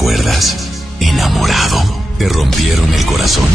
recuerdas? Enamorado. ¿Te rompieron el corazón?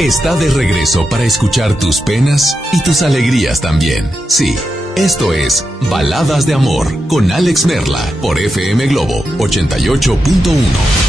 Está de regreso para escuchar tus penas y tus alegrías también. Sí, esto es Baladas de Amor con Alex Merla por FM Globo 88.1.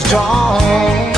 pues yo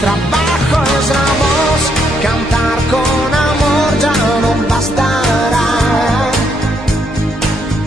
trabajo es la cantar con amor ya no bastará,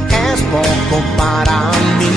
es poco para mí,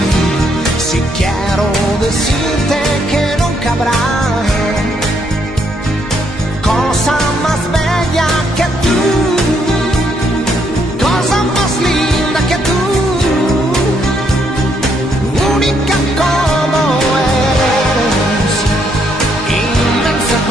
si quiero decirte que nunca habrá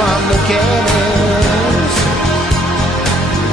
cuando quieres.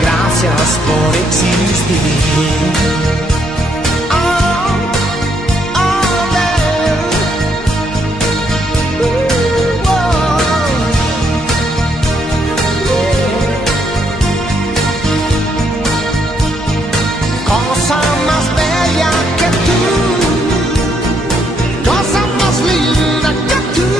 Gracias por existir.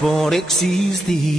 Por existir.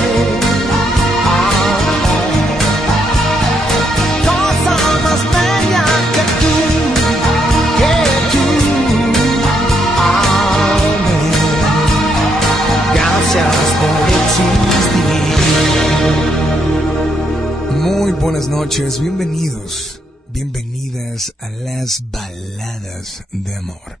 Bienvenidos, bienvenidas a las baladas de amor.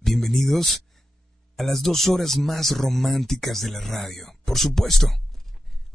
Bienvenidos a las dos horas más románticas de la radio, por supuesto,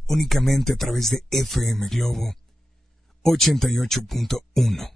únicamente a través de FM Globo 88.1.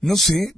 No sé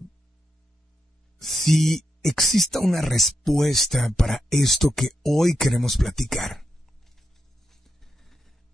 si exista una respuesta para esto que hoy queremos platicar.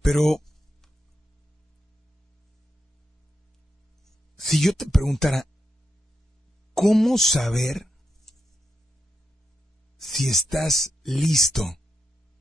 Pero si yo te preguntara, ¿cómo saber si estás listo?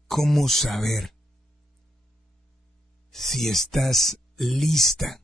¿Cómo saber si estás lista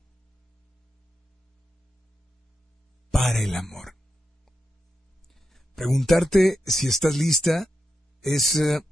para el amor? Preguntarte si estás lista es eh,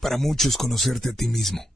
para muchos conocerte a ti mismo.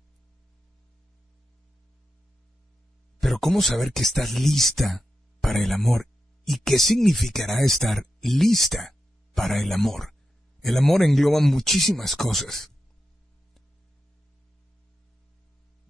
Pero ¿cómo saber que estás lista para el amor? ¿Y qué significará estar lista para el amor? El amor engloba muchísimas cosas.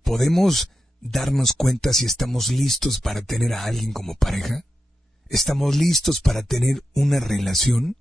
¿Podemos darnos cuenta si estamos listos para tener a alguien como pareja? ¿Estamos listos para tener una relación?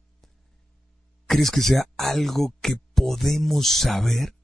¿Crees que sea algo que podemos saber?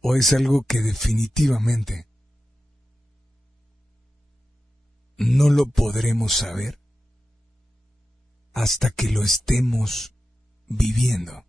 ¿O es algo que definitivamente no lo podremos saber hasta que lo estemos viviendo,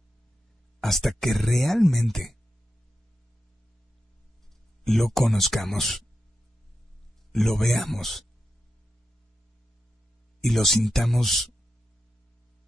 hasta que realmente lo conozcamos, lo veamos y lo sintamos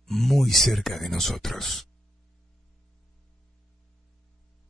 muy cerca de nosotros.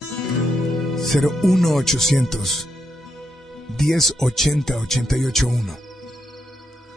01800 1080 881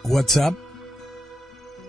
WhatsApp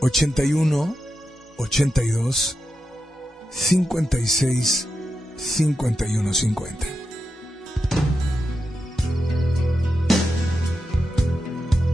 81 82 56 51 50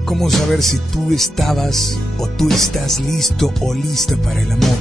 ¿Cómo saber si tú estabas o tú estás listo o lista para el amor?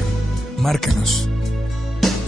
Márcanos.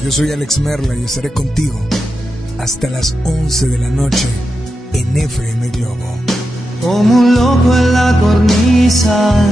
Yo soy Alex Merla y estaré contigo hasta las 11 de la noche en FM Globo. Como un loco en la cornisa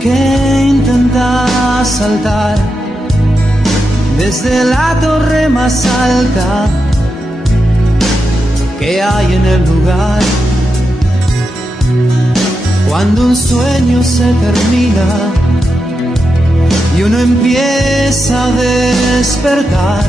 que intenta saltar desde la torre más alta que hay en el lugar. Cuando un sueño se termina y uno empieza a despertar,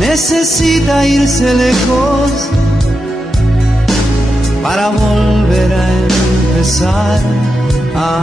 necesita irse lejos para volver a empezar. Ah.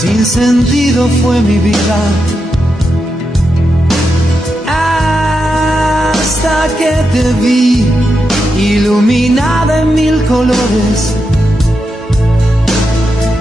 sin sentido fue mi vida. Hasta que te vi iluminada en mil colores,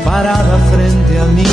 parada frente a mí.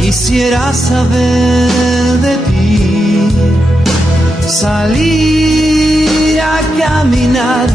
Quisiera saber de ti, salir a caminar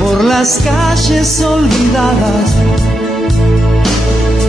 por las calles olvidadas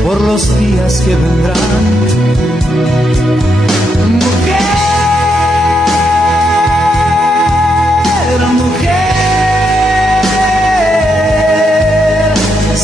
por los días que vendrán.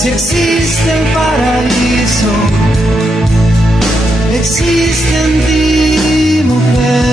Si existe el paraíso, existe en ti, mujer.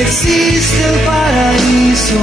existe el paraíso,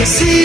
existe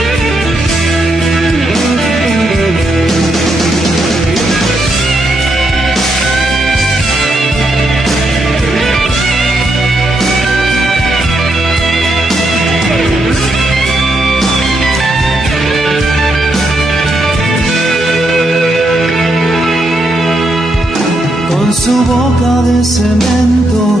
su boca de cemento,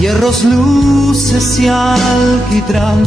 hierros, luces y alquitrán.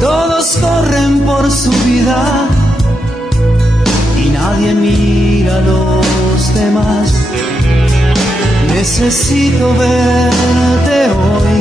Todos corren por su vida y nadie mira a los demás. Necesito verte hoy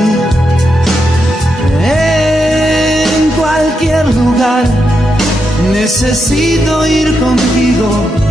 en cualquier lugar. Necesito ir contigo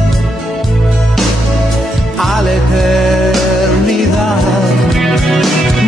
la eternidad.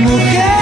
Mujer.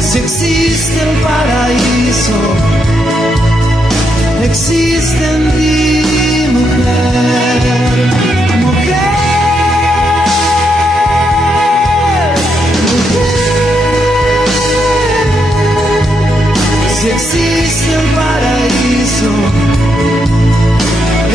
Si existe el paraíso, existe en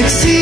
existe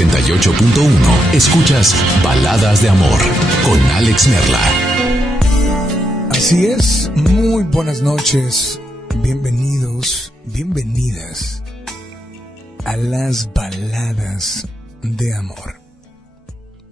88.1. Escuchas Baladas de Amor con Alex Merla. Así es, muy buenas noches, bienvenidos, bienvenidas a las baladas de amor.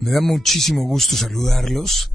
Me da muchísimo gusto saludarlos.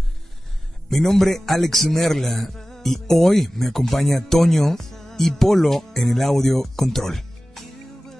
Mi nombre Alex Merla y hoy me acompaña Toño y Polo en el audio control.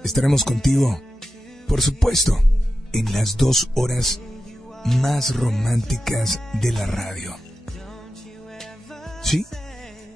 Estaremos contigo, por supuesto, en las dos horas más románticas de la radio. Sí,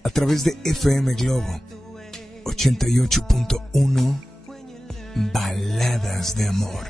a través de FM Globo 88.1 Baladas de Amor.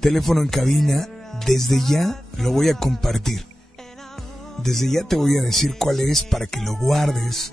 Teléfono en cabina, desde ya lo voy a compartir. Desde ya te voy a decir cuál es para que lo guardes,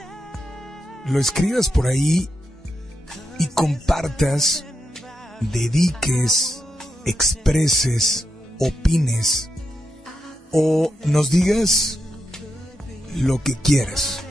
lo escribas por ahí y compartas, dediques, expreses, opines o nos digas lo que quieras.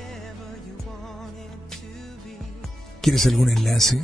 ¿Quieres algún enlace?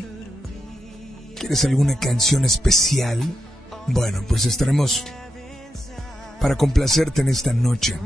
¿Quieres alguna canción especial? Bueno, pues estaremos para complacerte en esta noche.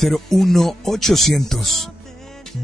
01800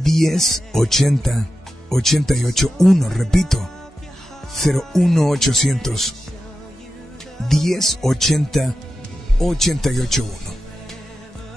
1080 881, repito. 01800 1080 881.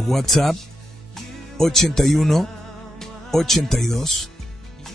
WhatsApp 81 82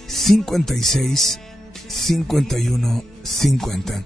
56 51 50.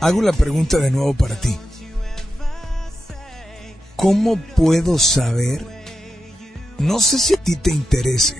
Hago la pregunta de nuevo para ti. ¿Cómo puedo saber? No sé si a ti te interese,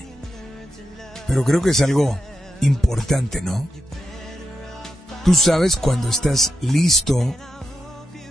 pero creo que es algo importante, ¿no? Tú sabes cuando estás listo,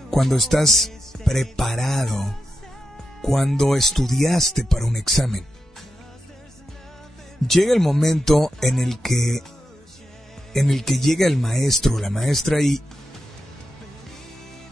cuando estás preparado, cuando estudiaste para un examen. Llega el momento en el que en el que llega el maestro o la maestra y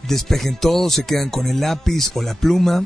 despejen todo, se quedan con el lápiz o la pluma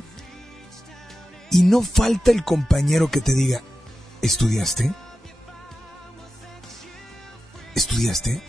y no falta el compañero que te diga, ¿estudiaste? ¿Estudiaste?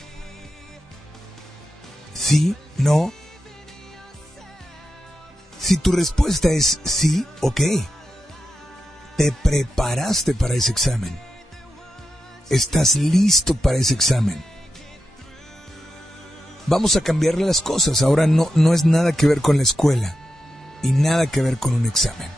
¿Sí? ¿No? Si tu respuesta es sí, ok. Te preparaste para ese examen. Estás listo para ese examen. Vamos a cambiarle las cosas. Ahora no, no es nada que ver con la escuela y nada que ver con un examen.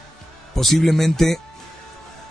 Posiblemente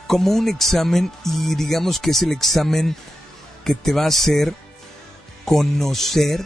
como un examen y digamos que es el examen que te va a hacer conocer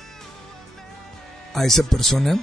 a esa persona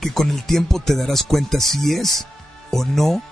que con el tiempo te darás cuenta si es o no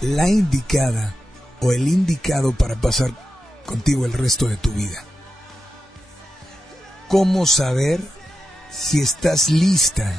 la indicada o el indicado para pasar contigo el resto de tu vida. ¿Cómo saber si estás lista?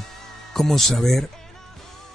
¿Cómo saber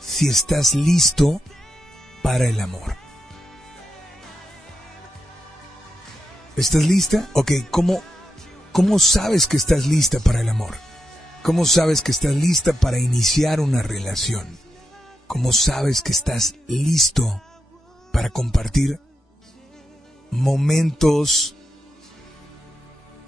si estás listo para el amor? ¿Estás lista? Ok, ¿cómo, ¿cómo sabes que estás lista para el amor? ¿Cómo sabes que estás lista para iniciar una relación? ¿Cómo sabes que estás listo para compartir momentos,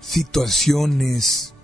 situaciones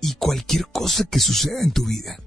y cualquier cosa que suceda en tu vida?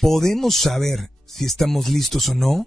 ¿Podemos saber si estamos listos o no?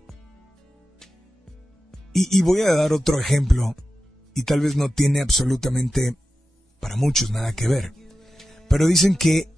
Y, voy a dar otro ejemplo y tal vez no tiene absolutamente para muchos nada que ver. Pero dicen que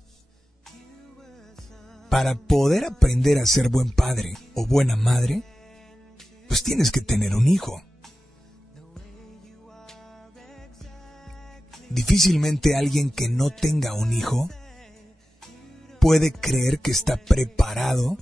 para poder aprender a ser buen padre o buena madre, pues tienes que tener un hijo. Difícilmente alguien que no tenga un hijo puede creer que está preparado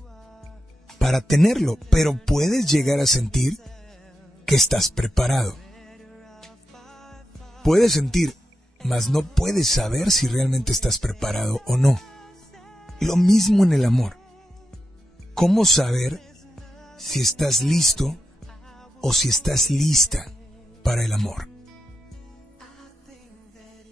para tenerlo, pero puedes llegar a sentir que estás preparado. Puedes sentir, mas no puedes saber si realmente estás preparado o no. Lo mismo en el amor. ¿Cómo saber si estás listo o si estás lista para el amor?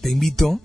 Te invito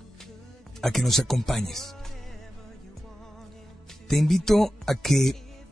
a que nos acompañes. Te invito a que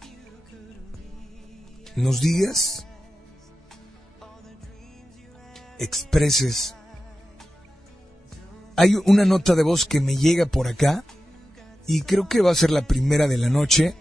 nos digas, expreses hay una nota de voz que me llega por acá y creo que va a ser la primera de la noche.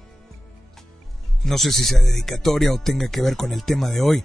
No sé si sea dedicatoria o tenga que ver con el tema de hoy.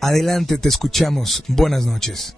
Adelante, te escuchamos. Buenas noches.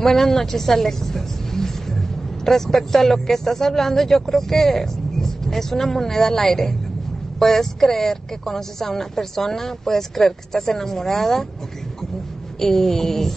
Buenas noches, Alex. Respecto a lo que estás hablando, yo creo que es una moneda al aire. Puedes creer que conoces a una persona, puedes creer que estás enamorada y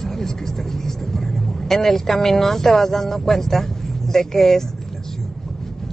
en el camino te vas dando cuenta de que es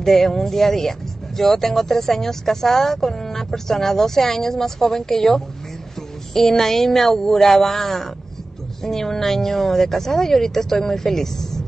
de un día a día. Yo tengo tres años casada con una persona 12 años más joven que yo y nadie me auguraba ni un año de casada y ahorita estoy muy feliz.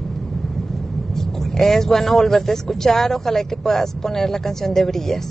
Es bueno volverte a escuchar, ojalá que puedas poner la canción de Brillas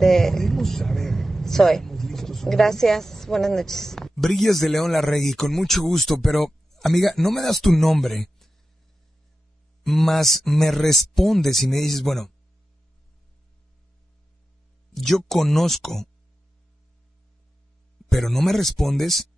de Soy. Gracias, buenas noches. Brillas de León Larregui, con mucho gusto, pero amiga, no me das tu nombre, más me respondes y me dices, bueno, yo conozco, pero no me respondes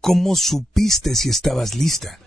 cómo supiste si estabas lista.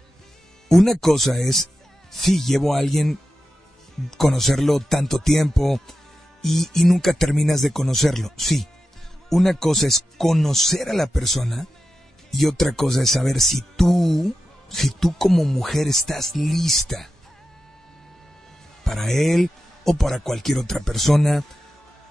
Una cosa es, si llevo a alguien conocerlo tanto tiempo y, y nunca terminas de conocerlo, sí. Una cosa es conocer a la persona y otra cosa es saber si tú, si tú como mujer estás lista para él o para cualquier otra persona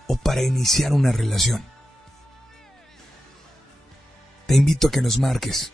o para iniciar una relación. Te invito a que nos marques,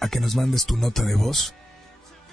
a que nos mandes tu nota de voz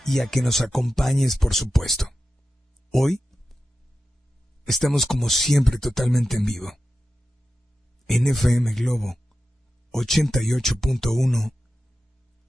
y a que nos acompañes, por supuesto. Hoy estamos como siempre totalmente en vivo. En FM Globo 88.1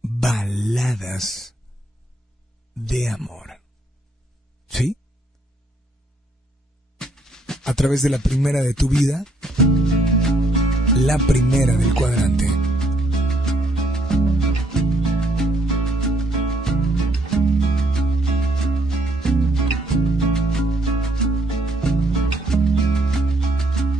Baladas de amor. ¿Sí? A través de la primera de tu vida, la primera del cuadrante.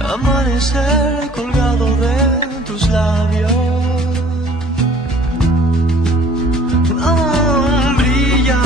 amanecer colgado de tus labios. Oh, brilla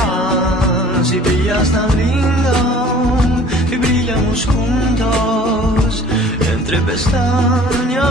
vivías tan lindo y brillamos juntos entre pestañas.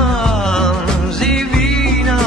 Divina,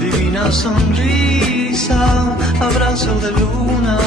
divina sonrisa, abrazo de luna,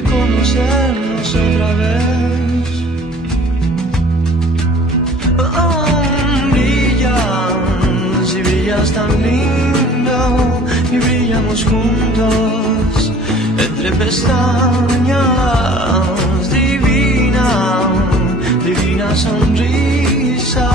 reconocernos otra vez. Oh, brillas y brillas tan lindo y brillamos juntos entre pestañas. Divina, divina sonrisa,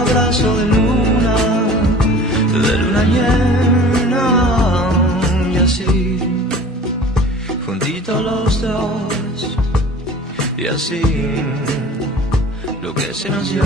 abrazo de y así lo que se nos dio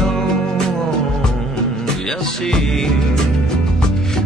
y así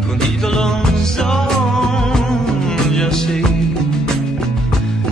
juntitos los dos y así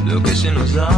lo que se nos da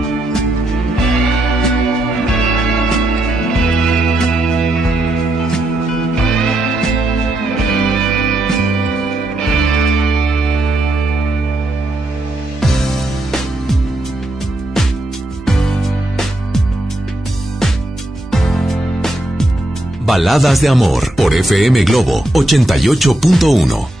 Baladas de Amor por FM Globo 88.1.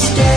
stay.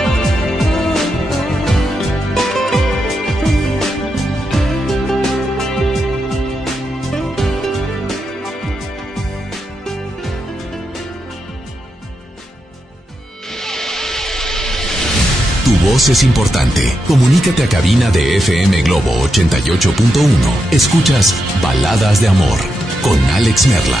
FM Globo 88.1. Escuchas Baladas de Amor con Alex Merla.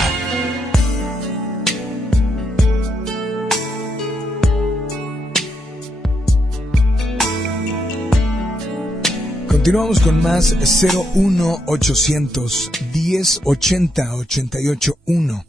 Continuamos con más 01800 1080 881.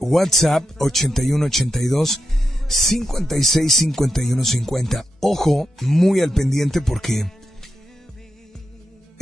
WhatsApp 8182 565150. Ojo, muy al pendiente porque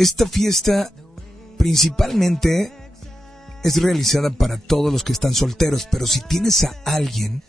esta fiesta principalmente es realizada para todos los que están solteros, pero si tienes a alguien,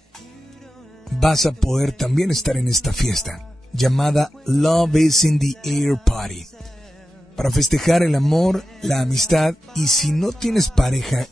vas a poder también estar en esta fiesta, llamada Love is in the Air Party, para festejar el amor, la amistad, y si no tienes pareja,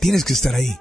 tienes que estar ahí.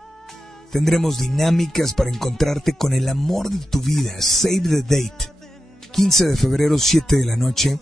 Tendremos dinámicas para encontrarte con el amor de tu vida. Save the date. 15 de febrero, 7 de la noche.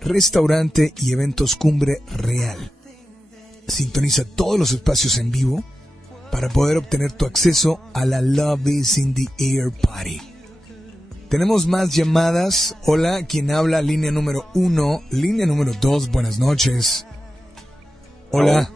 Restaurante y eventos Cumbre Real. Sintoniza todos los espacios en vivo para poder obtener tu acceso a la Love is in the Air Party. Tenemos más llamadas. Hola, quien habla, línea número uno, línea número dos, buenas noches. Hola.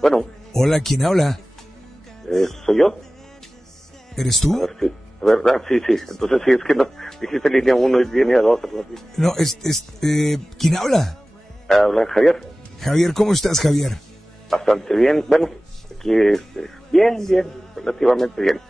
Bueno. Hola, ¿quién habla? Eh, ¿Soy yo? ¿Eres tú? A ver, sí. ¿Verdad? Sí, sí. Entonces sí, es que no. Dijiste línea 1 y línea 2. No, es, es, eh, ¿quién habla? Habla Javier. Javier, ¿cómo estás, Javier? Bastante bien. Bueno, aquí este, bien, bien, relativamente bien.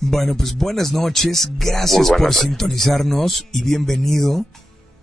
Bueno, pues buenas noches. Gracias buenas por noches. sintonizarnos y bienvenido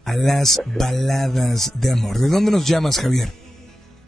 a las baladas de amor. ¿De dónde nos llamas, Javier?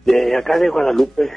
De acá de Guadalupe.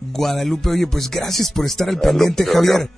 Guadalupe, oye, pues gracias por estar al Guadalupe, pendiente, Javier.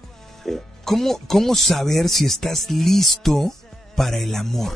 ¿Cómo, ¿Cómo saber si estás listo para el amor?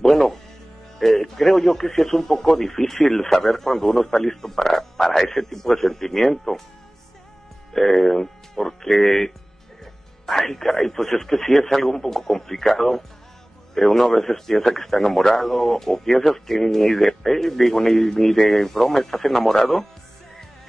Bueno, eh, creo yo que sí es un poco difícil saber cuando uno está listo para, para ese tipo de sentimiento. Eh, porque, ay, caray, pues es que sí es algo un poco complicado. Eh, uno a veces piensa que está enamorado o piensas que ni de, digo, ni, ni de broma estás enamorado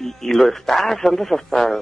y, y lo estás, andas hasta,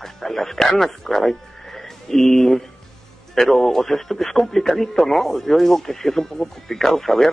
hasta las canas, caray. Y, pero, o sea, esto es complicadito, ¿no? Yo digo que sí es un poco complicado saber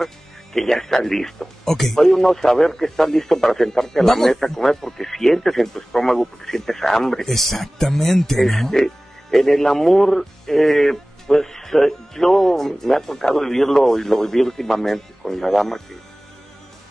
que ya estás listo. Ok, Puede uno saber que estás listo para sentarte a la Vamos. mesa a comer porque sientes en tu estómago, porque sientes hambre. exactamente, ¿no? Este, en el amor, eh, pues eh, yo me ha tocado vivirlo y lo viví últimamente con la dama que,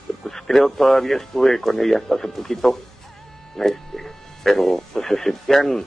que, pues creo todavía estuve con ella hasta hace poquito, este, pero pues se sentían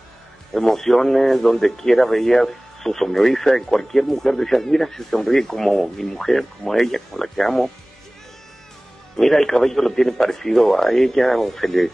emociones donde quiera veías su sonrisa en cualquier mujer decías mira se sonríe como mi mujer como ella como la que amo mira el cabello lo tiene parecido a ella o se le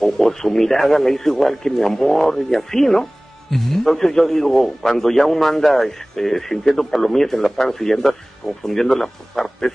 o, o su mirada la hizo igual que mi amor y así no entonces yo digo, cuando ya uno anda este, sintiendo palomillas en la panza y andas confundiéndola por partes,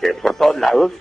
eh, por todos lados,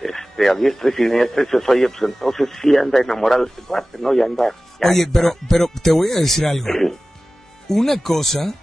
este, a diestra y siniestra, dices, oye, pues entonces sí anda enamorado este cuate, ¿no? Ya anda... Oye, pero, pero te voy a decir algo. Una cosa,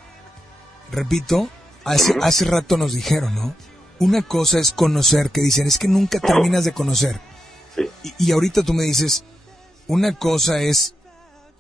repito, hace, hace rato nos dijeron, ¿no? Una cosa es conocer, que dicen, es que nunca terminas de conocer. Sí. Y, y ahorita tú me dices, una cosa es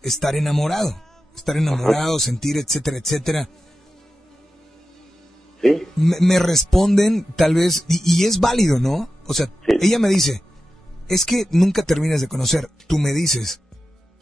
estar enamorado, estar enamorado, sentir, etcétera, etcétera. Sí, Me, me responden, tal vez, y, y es válido, ¿no? O sea, Sí. ella me dice, es que nunca terminas de conocer. Tú me dices,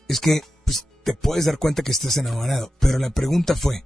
es que pues, te puedes dar cuenta que estás enamorado. Pero la pregunta fue,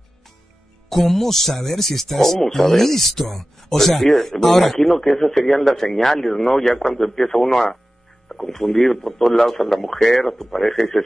¿cómo saber si estás listo? O Pues sea, sí, me ahora, imagino que esas serían las señales, ¿no? Ya cuando empieza uno a, a confundir por todos lados a la mujer, a tu pareja, dices,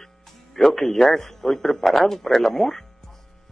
creo que ya estoy preparado para el amor.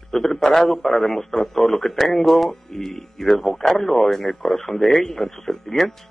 Estoy preparado para demostrar todo lo que tengo y, y desbocarlo en el corazón de ella, en sus sentimientos.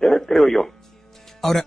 Ya creo yo. ahora,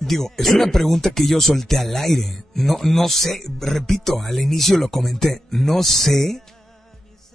digo, es una pregunta que yo solté al aire. No, no sé, repito, al inicio lo comenté, no sé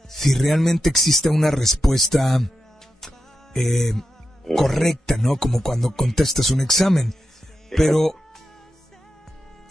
si realmente existe una respuesta eh, correcta, ¿no? Como cuando contestas un examen. Pero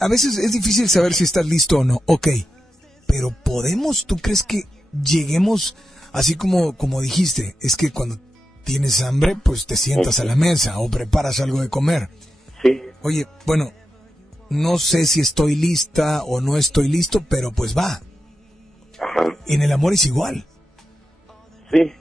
a veces es difícil saber si estás listo o no. Ok, pero podemos, ¿tú crees que lleguemos así como, como dijiste? Es que cuando tienes hambre, pues te sientas a la mesa o preparas algo de comer. Sí, Oye, bueno, no sé si estoy lista o no estoy listo, pero pues va. Ajá. En el amor es igual. Sí.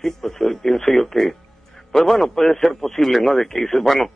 Sí, pues eh, pienso yo que, pues bueno, puede ser posible, ¿no? De que dices, bueno,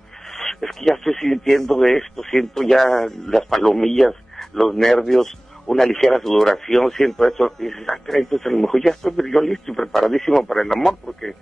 es que ya estoy sintiendo de esto, siento ya las palomillas, los nervios, una ligera sudoración, siento eso, y dices, ah, pues a lo mejor ya estoy yo listo y preparadísimo para el amor, porque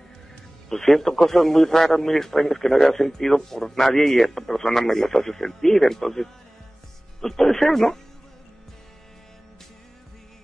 pues siento cosas muy raras, muy extrañas que no había sentido por nadie y esta persona me las hace sentir, entonces, pues puede ser, ¿no?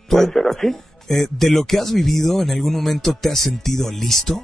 Puede ser así. Eh, de lo que has vivido, ¿en algún momento te has sentido listo?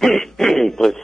pues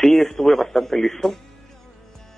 sí, estuve bastante listo,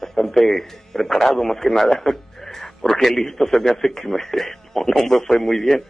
bastante preparado más que nada, porque listo se me hace que me, no me fue muy bien.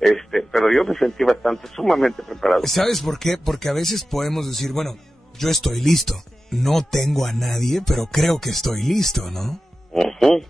Este, pero yo me sentí bastante, sumamente preparado. ¿Sabes por qué? Porque a veces podemos decir, bueno, yo estoy listo, no tengo a nadie, pero creo que estoy listo, ¿no? Ujú.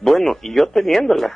Bueno, y yo teniéndola,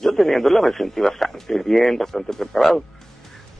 yo teniéndola me sentí bastante bien, bastante preparado.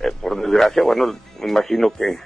Eh, por desgracia, bueno, me imagino que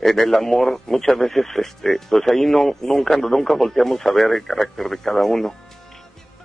en el amor muchas veces, este, pues ahí no, nunca, nunca volteamos a ver el carácter de cada uno.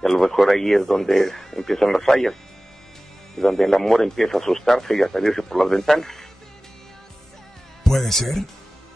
Y a lo mejor ahí es donde empiezan las fallas, y donde el amor empieza a asustarse y a salirse por las ventanas, Puede ser.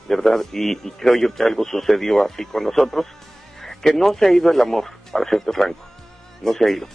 ¿verdad? Y, y creo yo que algo sucedió así con nosotros, que no se ha ido el amor, para serte franco, no se ha ido.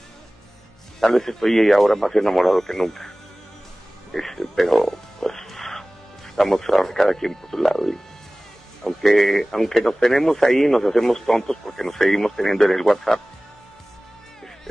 Tal vez estoy ahora más enamorado que nunca. Este, pero pues estamos ahora cada quien por su lado y aunque aunque nos tenemos ahí nos hacemos tontos porque nos seguimos teniendo en el WhatsApp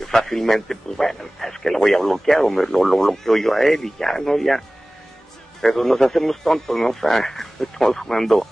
fácilmente pues bueno es que lo voy a bloquear o me, lo, lo bloqueo yo a él y ya no ya. Pero nos hacemos tontos no o sea estamos jugando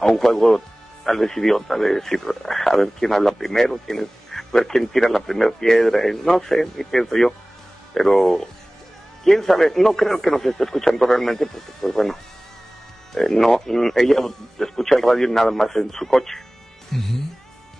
a un juego tal vez idiota de decir a ver quién habla primero quién es ver quién tira la primera piedra eh, no sé ni pienso yo pero quién sabe, no creo que nos esté escuchando realmente porque pues bueno, eh, no, mm, ella escucha el radio nada más en su coche.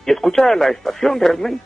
Y escucha la estación realmente,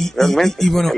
Y, y- realmente. y- y bueno,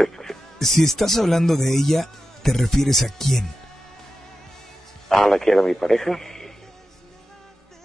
si estás hablando de ella, ¿te refieres a quién? Ah, la que era mi pareja,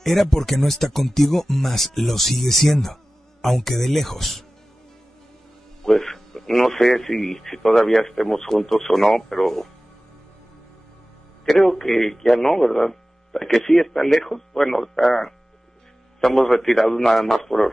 Era porque no está contigo, más lo sigue siendo, aunque de lejos. pues no sé si, si todavía estemos juntos o no, pero creo que ya no, ¿verdad? Que sí está lejos, bueno, está, estamos retirados nada más por,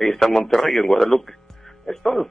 ahí está Monterrey, en Guadalupe, es todo,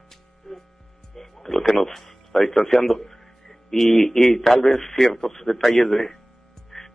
lo que nos está distanciando. Y, y tal vez ciertos detalles de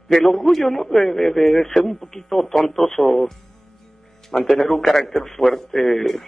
del orgullo, ¿no? De, de- de ser un poquito tontos o mantener un carácter fuerte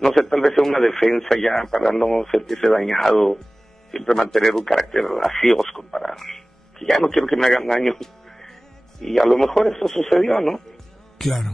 no sé, tal vez sea una defensa ya para no sentirse dañado, siempre mantener un carácter así osco para que ya no quiero que me hagan daño. Y a lo mejor eso sucedió, ¿no? Claro.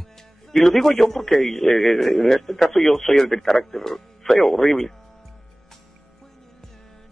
Y lo digo yo porque eh, en este caso yo soy el de carácter feo, horrible.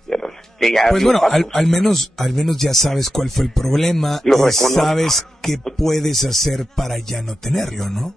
Pero que ya Pues bueno, al, menos al menos ya sabes cuál fue el problema Lo sabes qué puedes hacer para ya no tenerlo, ¿no?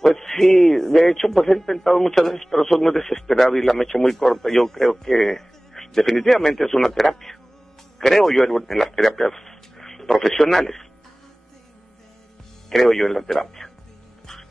Pues sí, de hecho, pues he intentado muchas veces, pero soy muy desesperado y la me echo muy corta. Yo creo que definitivamente es una terapia. Creo yo en, en las terapias profesionales. Creo yo en la terapia.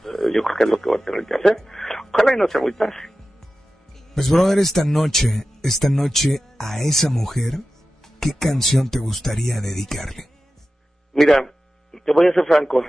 Eh, Yo creo que es lo que voy a tener que hacer. Ojalá y no sea muy tarde. Pues brother, esta noche, esta noche a esa mujer, ¿qué canción te gustaría dedicarle? Mira, te voy a ser franco.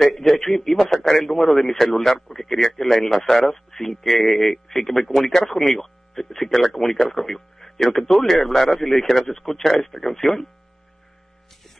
De, de hecho, iba a sacar el número de mi celular porque quería que la enlazaras sin que, sin que me comunicaras conmigo, sin, sin que la comunicaras conmigo. Quiero que tú le hablaras y le dijeras, escucha esta canción.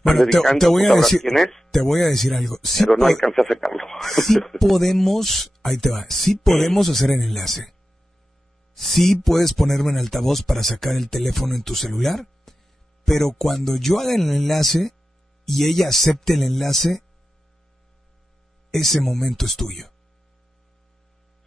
Bueno, te, voy a decir, quién es, te voy a decir algo. Sí, pero no alcancé a sacarlo. sí podemos, ahí te va, sí podemos hacer el enlace. Sí puedes ponerme en altavoz para sacar el teléfono en tu celular, pero cuando yo haga el enlace y ella acepte el enlace, ese momento es tuyo.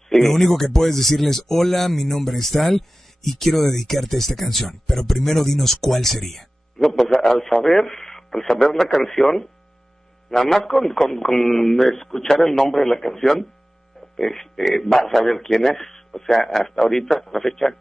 Sí. Lo único que puedes decirles, hola, mi nombre es tal y quiero dedicarte esta canción, pero primero dinos cuál sería. No, pues a- al saber, al saber la canción, nada más con, con, con escuchar el nombre de la canción, este, vas a ver quién es. O sea, hasta ahorita, hasta la fecha,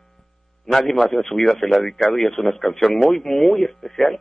nadie más en su vida se la ha dedicado y es una canción muy, muy especial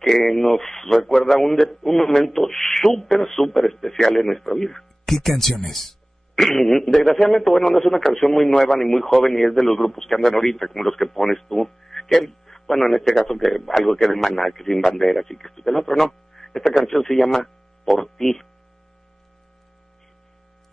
que nos recuerda un, de- un momento súper, súper especial en nuestra vida. ¿Qué canción es? Desgraciadamente, bueno, no es una canción muy nueva ni muy joven y es de los grupos que andan ahorita, como los que pones tú, que, bueno, en este caso, que algo que de maná, que sin banderas y que esto y el otro, no. Esta canción se llama Por ti.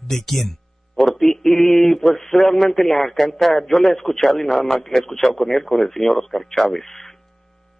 ¿De quién? Por ti. Y pues realmente la canta, yo la he escuchado y nada más la he escuchado con él, con el señor Oscar Chávez.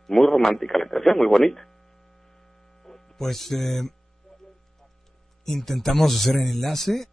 Muy romántica la canción, muy bonita. Pues eh, intentamos hacer el enlace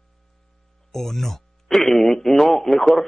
o no. no, mejor,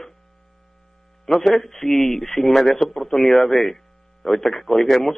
no sé, si, si me des oportunidad de, ahorita que colguemos,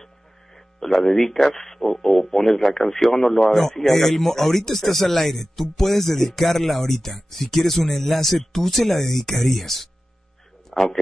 la dedicas o, pones la canción o lo hagas. No, ahorita estás al aire, tú puedes dedicarla ahorita. Si quieres un enlace, tú se la dedicarías. Ah, ok.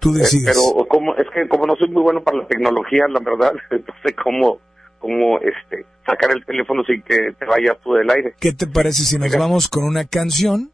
Tú eh, decides. pero como, es que como no soy muy bueno para la tecnología, la verdad, entonces cómo, cómo este, sacar el teléfono sin que te vayas tú del aire. ¿Qué te parece si nos vamos con una canción?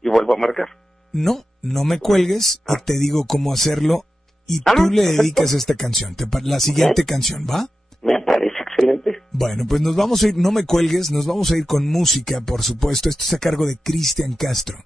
Y vuelvo a marcar. No, no me cuelgues y ah. te digo cómo hacerlo y ah, tú le dedicas esta canción, la siguiente canción, ¿va? Me parece excelente. Bueno, pues nos vamos a ir, no me cuelgues, nos vamos a ir con música, por supuesto. Esto es a cargo de Cristian Castro.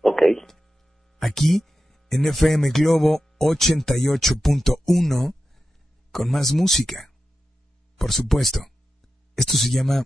Ok. Aquí, en FM Globo 88.1, con más música. Por supuesto. Esto se llama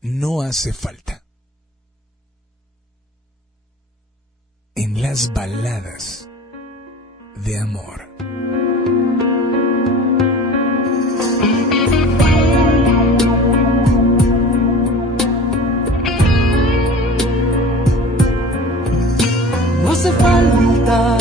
No hace falta. En las baladas de amor. No hace falta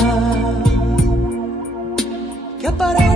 que aparente.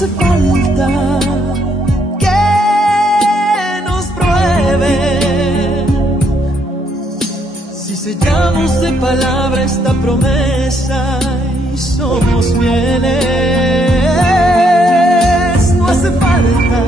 Hace falta Si sellamos de palabra esta promesa y somos fieles, no hace falta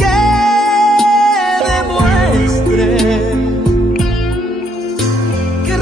que demuestre que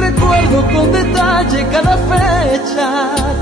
con detalle cada fecha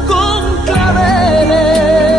con claveles.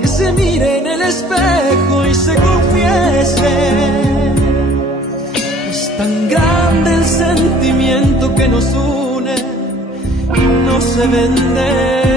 Que se mire en el espejo y se confiese tan grande el sentimiento que nos une, no se vende.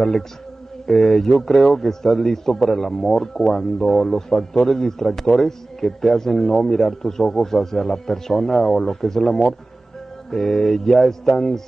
Alex. Eh, yo creo que estás listo para el amor cuando los factores distractores que te hacen no mirar tus ojos hacia la persona o lo que es el amor eh, ya están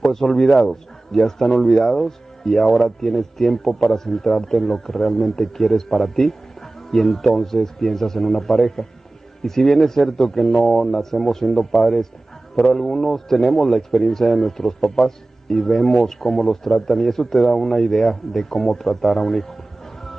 pues olvidados, ya están olvidados y ahora tienes tiempo para centrarte en lo que realmente quieres para ti y entonces piensas en una pareja. Y si bien es cierto que no nacemos siendo padres, pero algunos tenemos la experiencia de nuestros papás y vemos cómo los tratan y eso te da una idea de cómo tratar a un hijo.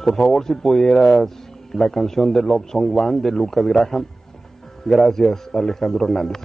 Por favor, si pudieras la canción de Love Song One de Lucas Graham. Gracias, Alejandro Hernández.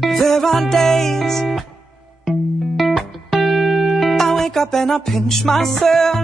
There are days I wake up and I pinch myself.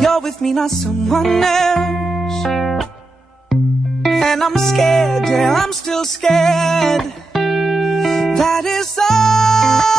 You're with me, not someone else. And I'm scared, yeah, I'm still scared. That is all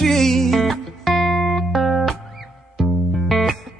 dream.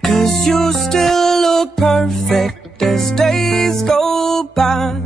Cause you still look perfect as days go by.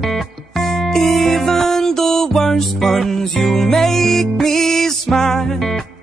Even the worst ones, you make me smile.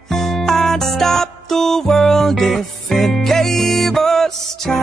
I'd stop the world if it gave us time.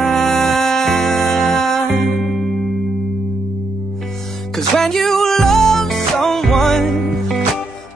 Cause when you love someone,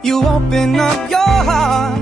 you open up your heart.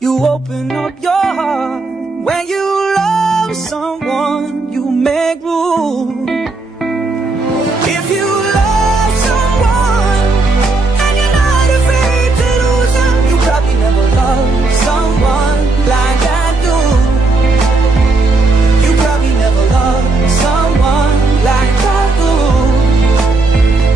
you open up your heart. When you love someone,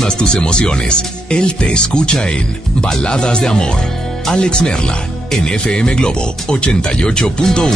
Tus emociones. Él te escucha en Baladas de Amor. Alex Merla, en FM Globo 88.1.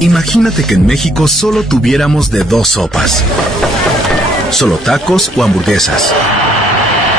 Imagínate que en México solo tuviéramos de dos sopas. Solo tacos o hamburguesas.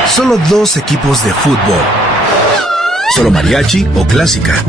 Solo dos equipos de fútbol. Solo mariachi o clásica.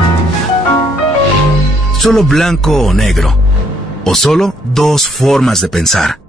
Solo blanco o negro. O solo dos formas de pensar.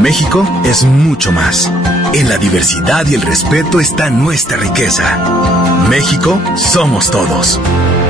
México es mucho más. En la diversidad y el respeto está nuestra riqueza. México somos todos.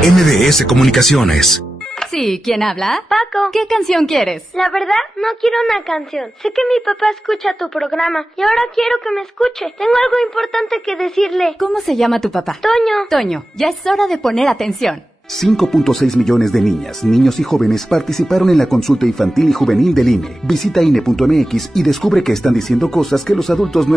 MBS Comunicaciones. Sí, ¿quién habla? Paco. ¿Qué canción quieres? La verdad, no quiero una canción. Sé que mi papá escucha tu programa y ahora quiero que me escuche. Tengo algo importante que decirle. ¿Cómo se llama tu papá? Toño. Toño, ya es hora de poner atención. 5.6 millones de niñas, niños y jóvenes participaron en la consulta infantil y juvenil del INE. Visita INE.mx y descubre que están diciendo cosas que los adultos no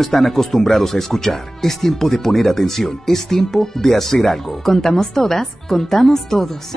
están acostumbrados a escuchar. Es tiempo de poner atención, es tiempo de hacer algo. Contamos todas, contamos todos.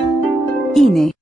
INE.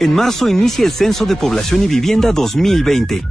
En marzo inicia el Censo de Población y Vivienda 2020.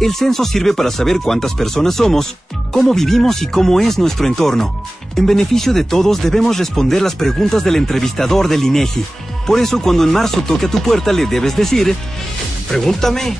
El censo sirve para saber cuántas personas somos, cómo vivimos y cómo es nuestro entorno. En beneficio de todos debemos responder las preguntas del entrevistador del INEGI. Por eso cuando en marzo toque a tu puerta le debes decir, pregúntame.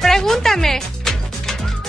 Pregúntame.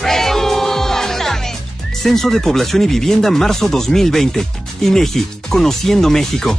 Pregúntame. Censo de Población y Vivienda marzo 2020. INEGI, Conociendo México.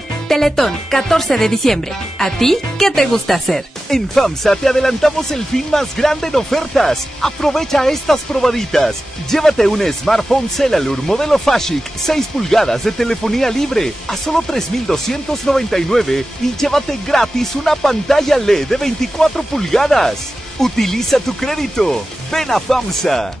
Teletón, 14 de diciembre. ¿A ti qué te gusta hacer? En FAMSA te adelantamos el fin más grande en ofertas. Aprovecha estas probaditas. Llévate un smartphone Celalur modelo Fashic 6 pulgadas de telefonía libre a solo 3,299 y llévate gratis una pantalla LED de 24 pulgadas. Utiliza tu crédito. Ven a FAMSA.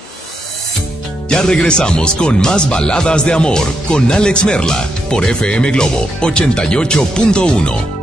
Ya regresamos con más baladas de amor con Alex Merla por FM Globo 88.1.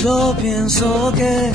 Yo pienso que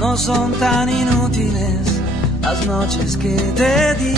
no son tan inútiles las noches que te di.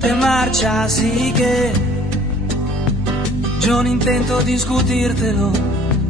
Te marchas y que yo no intento discutírtelo,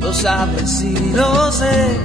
lo sabes y lo sé.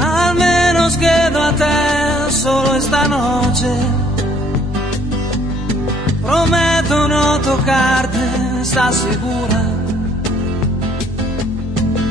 Al menos quédate solo esta noche. Prometo no tocarte, ¿estás segura?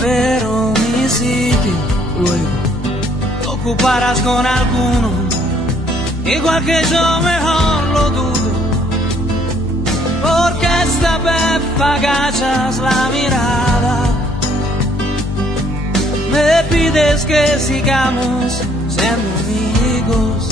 Pero mi sitio luego ocuparás con alguno, igual que yo mejor lo dudo, porque esta vez agachas la mirada quieres que sigamos siendo amigos.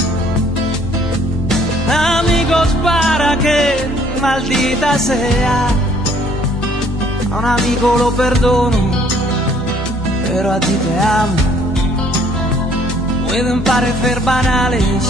Amigos para que, maldita sea, a un amigo lo perdono, pero a ti te amo. Pueden parecer banales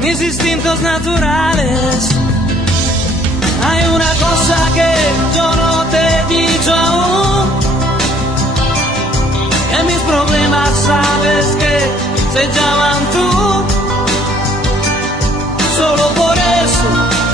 mis instintos naturales. Hay una cosa que yo no te he dicho aún. Que mis problemas sabes que se llaman tú. Solo por eso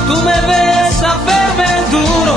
tú me ves a verme duro.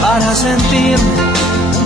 Para sentirme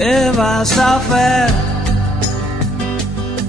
¿Qué vas a hacer?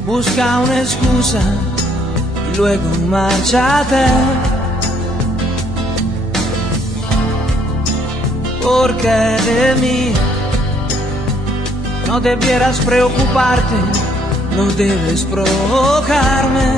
busca una excusa y luego márchate. Porque de mí no debieras preocuparte, no debes provocarme.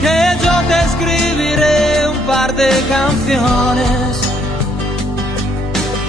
Que yo te escribiré un par de canciones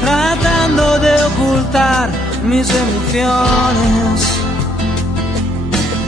tratando de ocultar mis emociones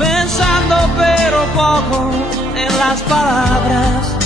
pensando pero poco en las palabras.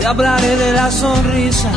Y hablaré de la sonrisa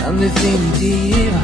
tan definitiva.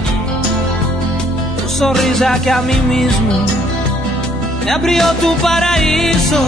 Tu sonrisa que a mí mismo me abrió tu paraíso.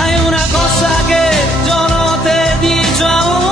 Hay una cosa que yo no te he dicho aún.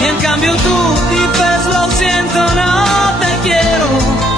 Y en cambio tú dices lo siento, no te quiero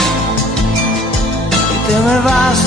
te me vas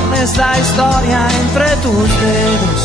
con esta historia entre tus dedos.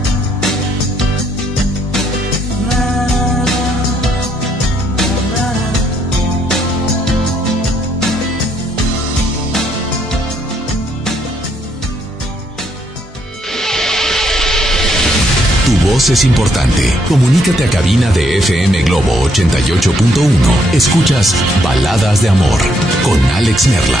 Es importante. Comunícate a cabina de FM Globo 88.1. Escuchas Baladas de Amor con Alex Merla.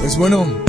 Pues bueno,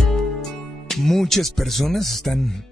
muchas personas están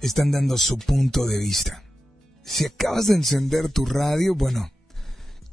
están dando su punto de vista. Si acabas de encender tu radio, bueno,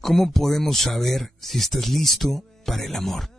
¿cómo podemos saber si estás listo para el amor?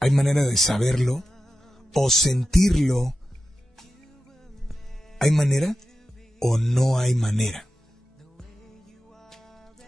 ¿Hay manera de saberlo o sentirlo ¿Hay manera o no hay manera?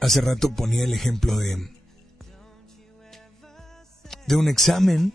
Hace rato ponía el ejemplo de de un examen.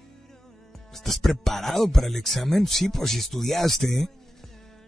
¿Estás preparado para el examen? Sí, pues si estudiaste,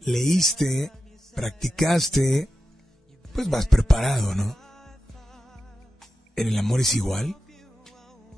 leíste, practicaste, pues vas preparado, ¿no? ¿En el amor es igual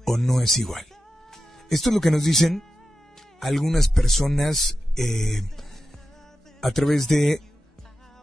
o no es igual? Esto es lo que nos dicen algunas personas eh, a través de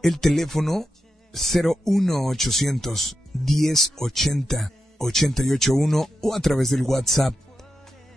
el teléfono 01800 1080 881 o a través del WhatsApp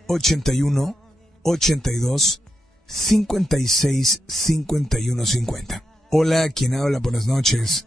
81 82 56 51 50. Hola, ¿quién habla? Buenas noches.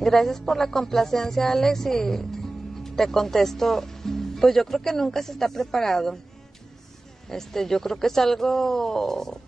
Gracias por la complacencia, Alex, y te contesto, pues yo creo que nunca se está preparado. Este, yo creo que es algo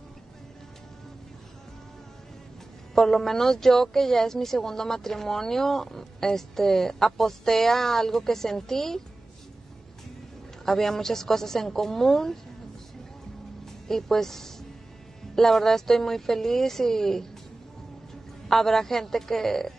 por lo menos yo que ya es mi segundo matrimonio, este, aposté a algo que sentí. Había muchas cosas en común y pues la verdad estoy muy feliz y habrá gente que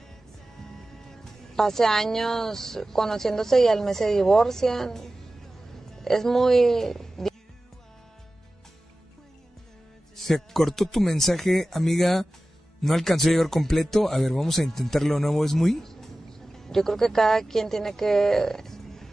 pase años conociéndose y al mes se divorcian. Es muy Se cortó tu mensaje, amiga. No alcanzó a llegar completo. A ver, vamos a intentarlo de nuevo. Es muy. Yo creo que cada quien tiene que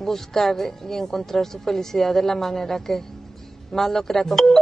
buscar y encontrar su felicidad de la manera que más lo crea conveniente.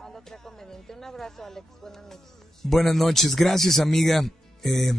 Más lo crea conveniente. Un abrazo, Alex. Buenas noches. Buenas noches. Gracias, amiga, eh,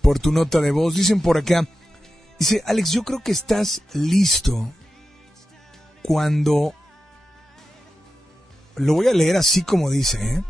por tu nota de voz. Dicen por acá. Dice, Alex, yo creo que estás listo cuando... Lo voy a leer así como dice, ¿eh?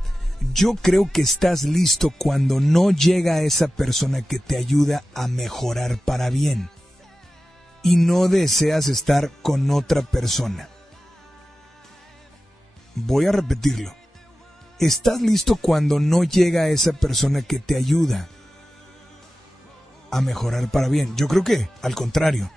Yo creo que estás listo cuando no llega esa persona que te ayuda a mejorar para bien y no deseas estar con otra persona. Voy a repetirlo. Estás listo cuando no llega esa persona que te ayuda a mejorar para bien. Yo creo que, al contrario,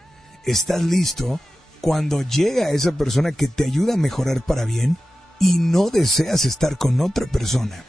estás listo cuando llega esa persona que te ayuda a mejorar para bien y no deseas estar con otra persona.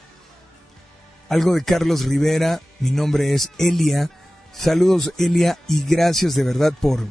Algo de Carlos Rivera, mi nombre es Elia. Saludos Elia y gracias de verdad por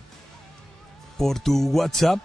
por tu WhatsApp.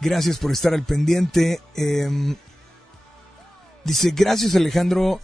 Gracias por estar al pendiente. Eh, dice, gracias Alejandro.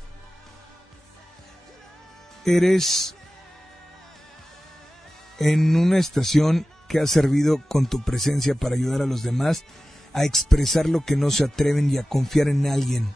Eres en una estación que ha servido con tu presencia para ayudar a los demás a expresar lo que no se atreven y a confiar en alguien,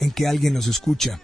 en que alguien los escucha.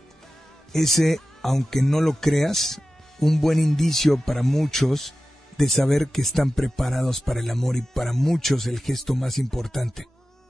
Ese, aunque no lo creas, un buen indicio para muchos de saber que están preparados para el amor y para muchos el gesto más importante,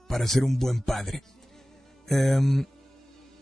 para ser un buen padre. Um,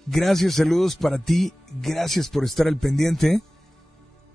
gracias, saludos para ti, gracias por estar al pendiente.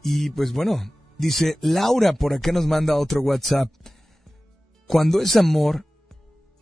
Y pues bueno, dice Laura, por acá nos manda otro WhatsApp. Cuando es amor,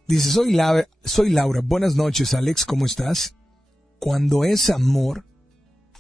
dice, soy, La soy Laura, buenas noches Alex, ¿cómo estás? Cuando es amor,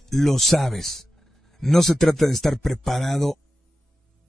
lo sabes. No se trata de estar preparado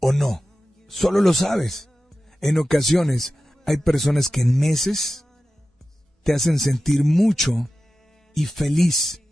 o no. Solo lo sabes. En ocasiones hay personas que en meses te hacen sentir mucho y feliz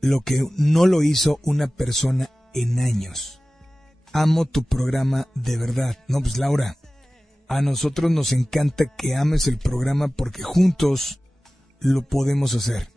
lo que no lo hizo una persona en años. Amo tu programa de verdad. No, pues Laura, a nosotros nos encanta que ames el programa porque juntos lo podemos hacer.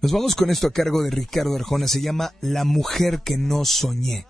Nos vamos con esto a cargo de Ricardo Arjona. Se llama La mujer que no soñé.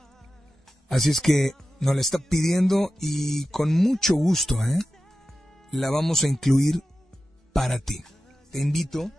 Así es que nos la está pidiendo y con mucho gusto, ¿eh? La vamos a incluir para ti. Te invito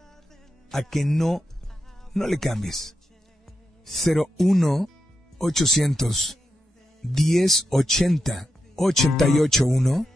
a que no, no le cambies. 01 800 1080 881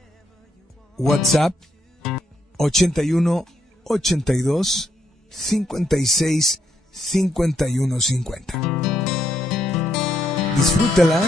WhatsApp 81 82 56 51 50. Disfrútala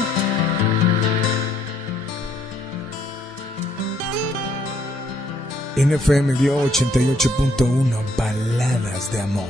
NFM Globo 88.1 Baladas de Amor.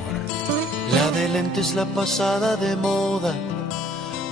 La de lentes, la pasada de moda,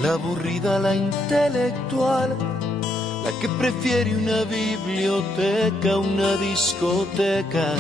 la aburrida, la intelectual, la que prefiere una biblioteca, una discoteca,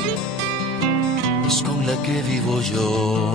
es con la que vivo yo.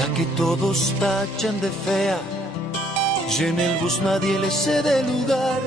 La que todos tachan de fea, y en el bus nadie le cede lugar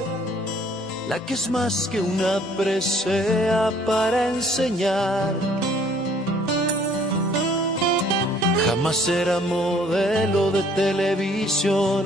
la que es más que una presea para enseñar. Jamás será modelo de televisión,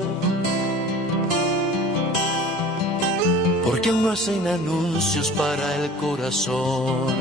porque aún no hacen anuncios para el corazón.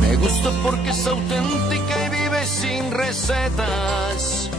Me gusta porque es auténtica y vive sin recetas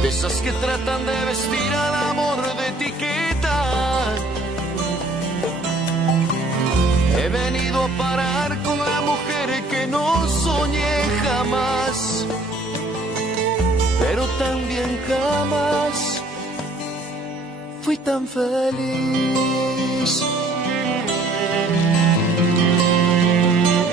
de esas que tratan de vestir al amor de etiqueta. He venido a parar con la mujer que no soñé jamás, pero también jamás tan feliz.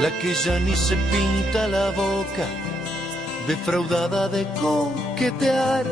La que ya ni se pinta la boca, defraudada de coquetear.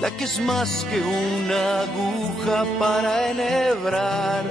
La que es más que una aguja para enhebrar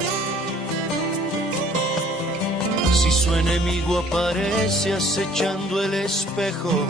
enemigo aparece acechando el espejo,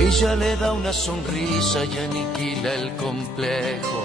ella le da una sonrisa y aniquila el complejo.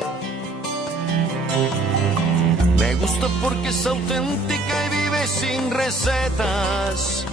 Me gusta porque es auténtica y vive sin recetas.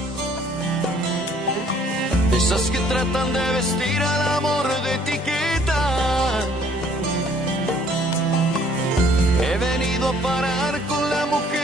Esas que tratan de vestir al amor de etiqueta. He venido a parar con la mujer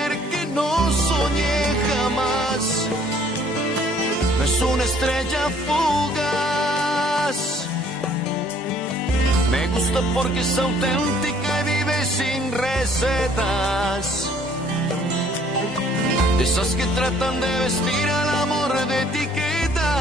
no soñé jamás. No es una estrella fugaz. Me gusta porque es auténtica y vive sin recetas. Esas que tratan de vestir al amor de etiqueta.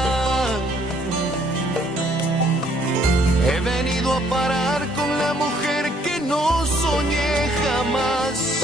He venido a parar con la mujer que no soñé jamás.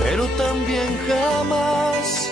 Pero también jamás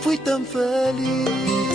fui tan feliz.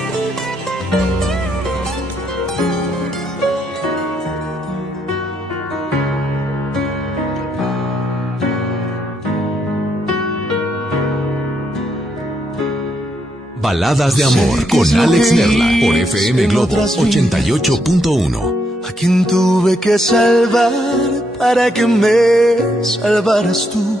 Baladas de amor con Alex Merla por FM Globo 88.1. A quien tuve que salvar para que me salvaras tú.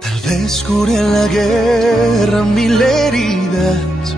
Tal vez curé en la guerra mil heridas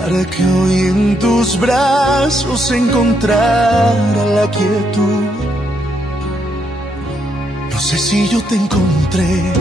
para que hoy en tus brazos encontrara la quietud. No sé si yo te encontré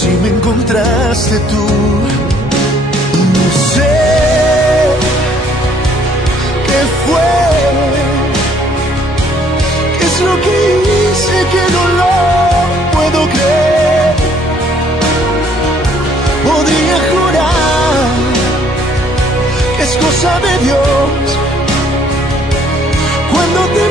si me encontraste tú. No sé qué fue, qué es lo que hice que no lo puedo creer. Podría jurar que es cosa de Dios.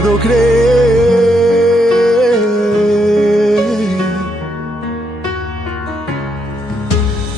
Puedo creer.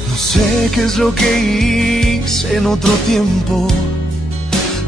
No sé qué es lo que hice en otro tiempo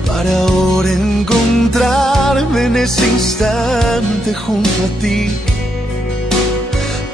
para ahora encontrarme en ese instante junto a ti.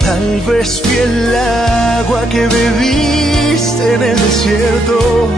Tal vez fui el agua que bebiste en el desierto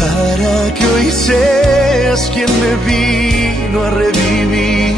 para que hoy seas quien me vino a revivir.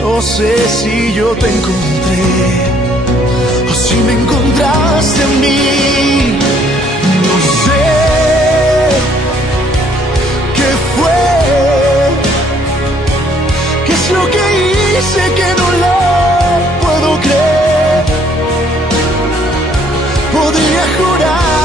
No sé si yo te encontré o si me encontraste en mí. No sé qué fue, qué es lo que hice que no lo puedo creer. Podría jurar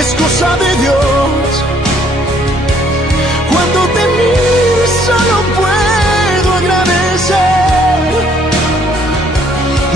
es cosa de Dios. Cuando te miro solo puedo agradecer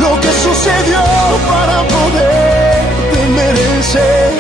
lo que sucedió para poderte merecer,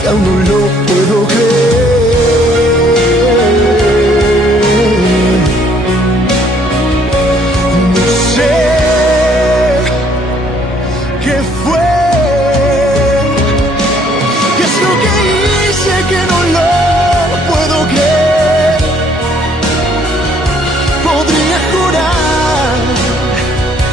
que aún no lo puedo creer.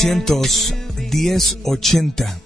01 800 1080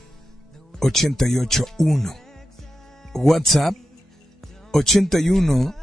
881 WhatsApp 81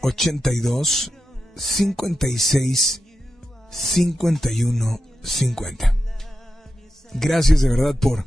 82 56 51 50 Gracias de verdad por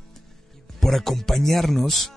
por acompañarnos.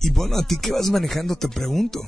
Y bueno, a ti que vas manejando te pregunto,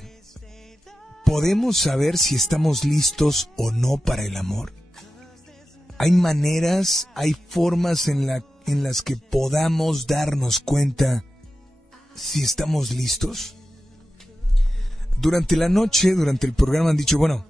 ¿podemos saber si estamos listos o no para el amor? ¿Hay maneras, hay formas en, la, en las que podamos darnos cuenta si estamos listos? Durante la noche, durante el programa han dicho, bueno,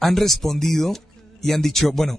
han respondido y han dicho, bueno,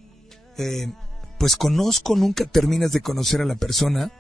eh, pues conozco, nunca terminas de conocer a la persona,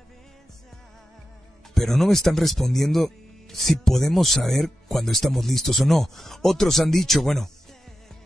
pero no me están respondiendo si podemos saber cuando estamos listos o no. Otros han dicho, bueno,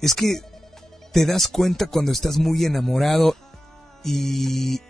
es que te das cuenta cuando estás muy enamorado y...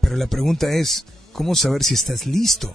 Pero la pregunta es, ¿cómo saber si estás listo?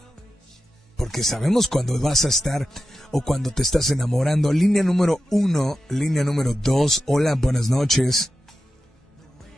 Porque sabemos cuando vas a estar o cuando te estás enamorando. Línea número uno, línea número dos. Hola, buenas noches.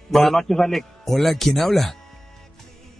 Buenas noches, Alex. Hola, ¿quién habla?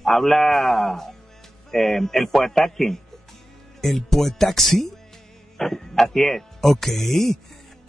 Habla eh, el Poetaxi. ¿El Poetaxi? Así es. Ok.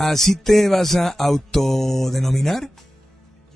¿Así te vas a autodenominar?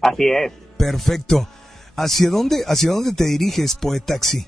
Así es. Perfecto. ¿Hacia dónde, hacia dónde te diriges, Poetaxi?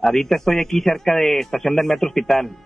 Ahorita estoy aquí cerca de estación del Metro Hospital.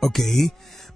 Ok.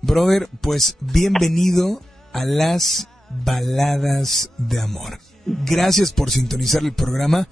Brother, pues bienvenido a las baladas de amor. Gracias por sintonizar el programa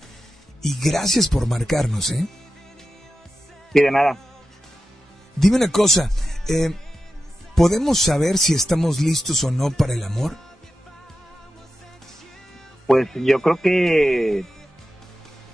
y gracias por marcarnos, ¿eh? Sí, de nada. Dime una cosa, eh, ¿podemos saber si estamos listos o no para el amor? Pues yo creo que,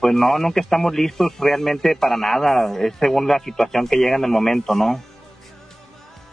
pues no, nunca estamos listos realmente para nada. Es según la situación que llega en el momento, ¿no?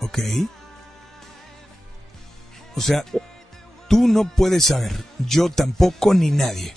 Ok. O sea, tú no puedes saber, yo tampoco ni nadie.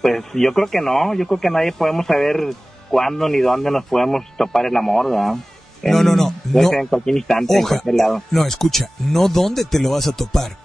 Pues yo creo que no, yo creo que nadie podemos saber cuándo ni dónde nos podemos topar el amor, ¿verdad? No, En- no, no, no. ser en cualquier instante, en Oja. cualquier lado. No, escucha, no dónde te lo vas a topar.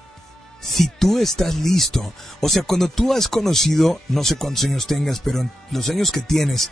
Si tú estás listo, o sea, cuando tú has conocido, no sé cuántos años tengas, pero en los años que tienes,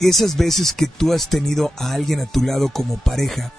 esas veces que tú has tenido a alguien a tu lado como pareja,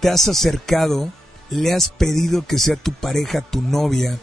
te has acercado, le has pedido que sea tu pareja, tu novia,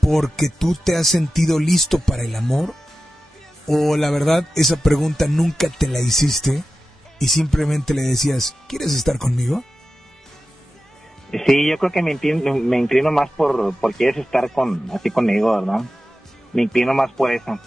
porque tú te has sentido listo para el amor? ¿O la verdad esa pregunta nunca te la hiciste y simplemente le decías, ¿quieres estar conmigo? Sí, yo creo que me inclino, me inclino más por, por quieres estar con, así conmigo, ¿verdad? Me inclino más por eso.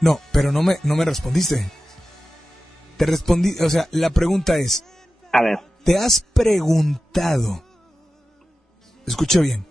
No, pero no me, no me respondiste. Te respondí, o sea, la pregunta es, A ver, ¿te has preguntado, escucha bien,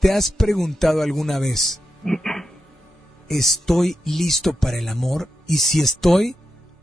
¿te has preguntado alguna vez, ¿estoy listo para el amor? Y si estoy,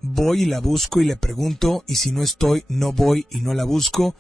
voy y la busco y le pregunto, y si no estoy, no voy y no la busco,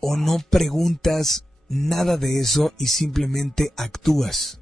o no preguntas nada de eso y simplemente actúas.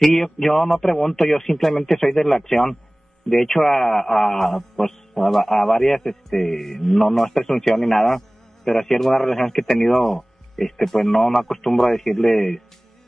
sí, yo, yo no pregunto, yo simplemente soy de la acción. De hecho, a, a, pues, a, a varias, este, no, no es presunción ni nada, pero así algunas relaciones que he tenido, este, pues no, no acostumbro a decirle,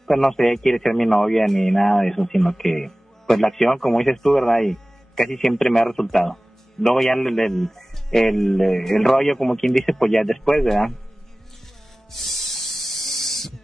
pues no sé, quiere ser mi novia ni nada de eso, sino que, pues la acción, como dices tú, ¿verdad? Y casi siempre me ha resultado. Luego ya el, el, el, el rollo, como quien dice, pues ya después, ¿verdad?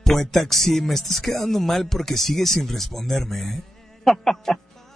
Poeta, sí, me estás quedando mal porque sigues sin responderme, ¿eh?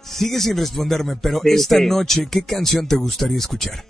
Sigues sin responderme, pero Sí, esta sí. noche, ¿qué canción te gustaría escuchar?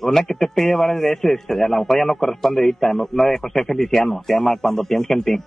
Una que te pedido varias veces, a lo mejor ya no corresponde ahorita, una de José Feliciano, se llama Cuando pienso en ti.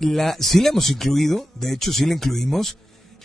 La, sí la hemos incluido, de hecho sí la incluimos.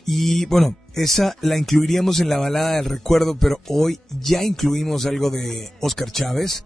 Y bueno, esa la incluiríamos en la balada del recuerdo, pero hoy ya incluimos algo de Oscar Chávez.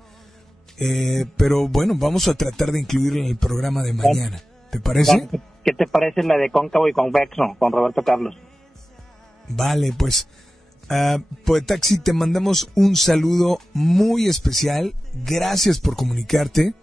Eh, pero bueno, vamos a tratar de incluirla en el programa de mañana. ¿Te parece? ¿Qué te parece la de cóncavo y convexo con Roberto Carlos? Vale, pues. Uh, Poetaxi, te mandamos un saludo muy especial. Gracias por comunicarte.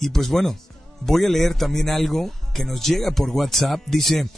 Y pues bueno, voy a leer también algo que nos llega por WhatsApp. Dice,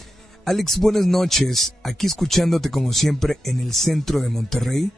Alex, buenas noches. Aquí escuchándote como siempre en el centro de Monterrey.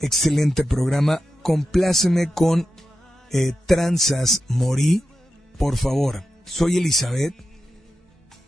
Excelente programa. Compláceme con eh, Tranzas Morí, por favor. Soy Elizabeth.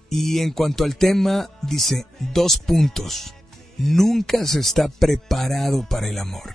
Y en cuanto al tema, dice dos puntos. Nunca se está preparado para el amor.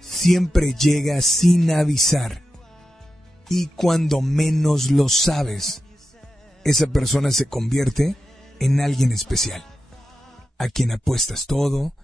Siempre llega sin avisar. Y cuando menos lo sabes, esa persona se convierte en alguien especial, a quien apuestas todo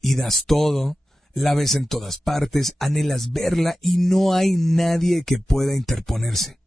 y das todo, la ves en todas partes, anhelas verla y no hay nadie que pueda interponerse,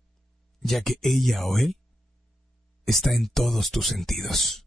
ya que ella o él está en todos tus sentidos.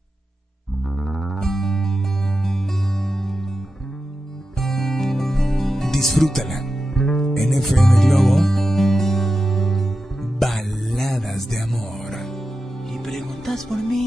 Disfrútala en FM Globo. Baladas de amor. Y preguntas por mí,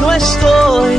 no estoy.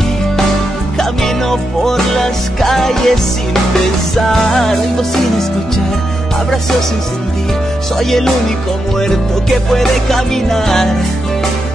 Camino por las calles sin pensar, sin escuchar, abrazo sin sentir. Soy el único muerto que puede caminar,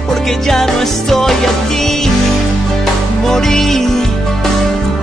porque ya no estoy aquí. Morí,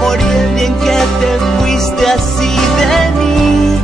morí el día en que te fuiste así de mí.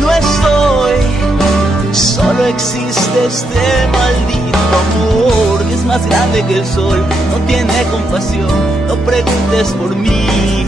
No estoy, solo existe este maldito amor es más grande que el sol, no tiene compasión, no preguntes por mí.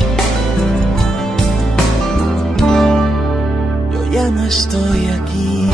Yo ya no estoy aquí.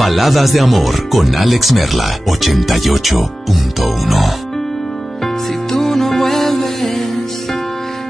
Baladas de amor con Alex Merla 88.1 Si tú no vuelves,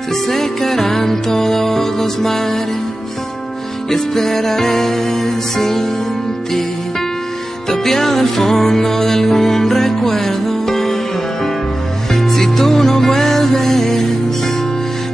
se secarán todos los mares y esperaré sin ti. Te golpeada al fondo de algún recuerdo. Si tú no vuelves,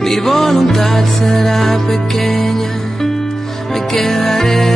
mi voluntad será pequeña, me quedaré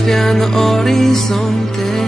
mi perro espiando horizonte.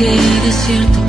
que desiertos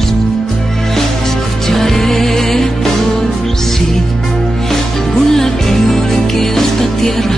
tierra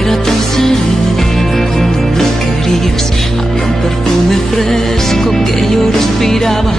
era tan serena cuando me querías. Había un perfume fresco que yo respiraba.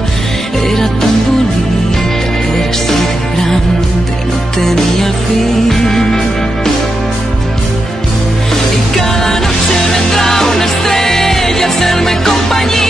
Era tan bonita era así de grande y no tenía fin. Y cada noche vendrá una estrella a hacerme compañía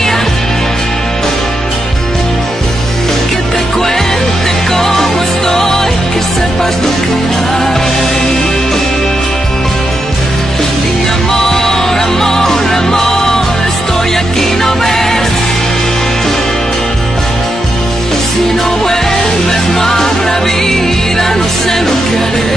Si no vuelves no habrá vida, no sé lo que haré.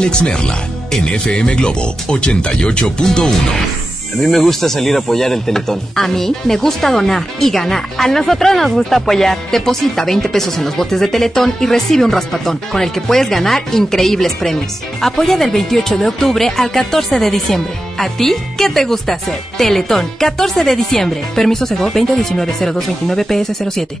Alex Merla, en FM Globo 88.1. A mí me gusta salir a apoyar el Teletón. A mí me gusta donar y ganar. A nosotros nos gusta apoyar. Deposita 20 pesos en los botes de Teletón y recibe un raspatón, con el que puedes ganar increíbles premios. Apoya del 28 de octubre al 14 de diciembre. ¿A ti qué te gusta hacer? Teletón, 14 de diciembre. Permiso Sego 2019-0229 PS07.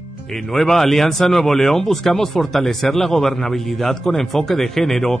En Nueva Alianza Nuevo León buscamos fortalecer la gobernabilidad con enfoque de género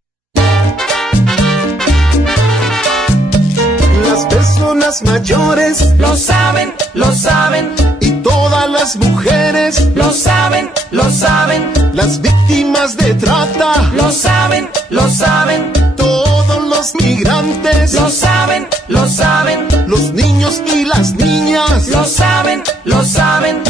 Las personas mayores lo saben, lo saben. Y todas las mujeres lo saben, lo saben. Las víctimas de trata lo saben, lo saben. Todos los migrantes lo saben, lo saben. Los niños y las niñas lo saben, lo saben.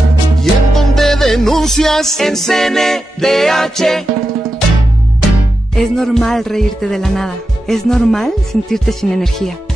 ¿Y en dónde denuncias? En CNDH. Es normal reírte de la nada. Es normal sentirte sin energía.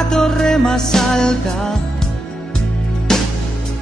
la torre más alta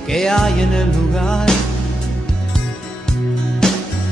que hay en el lugar.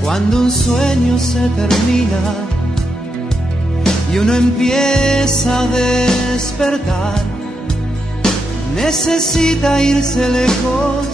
Cuando un sueño se termina y uno empieza a despertar, necesita irse lejos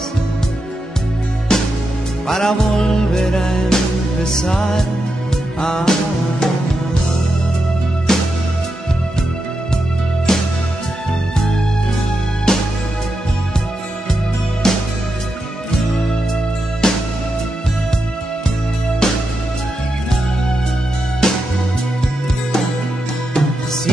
para volver a empezar.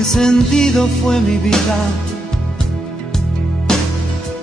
Ah. sentido fue mi vida.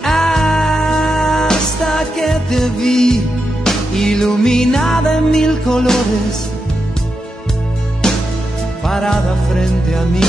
Hasta que te vi iluminada en mil colores, parada frente a mí.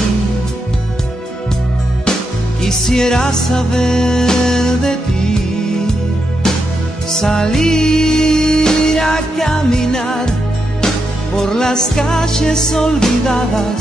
Quisiera saber de ti, salir a caminar por las calles olvidadas,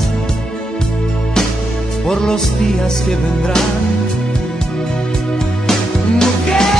por los días que vendrán. Mujer,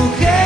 mujer,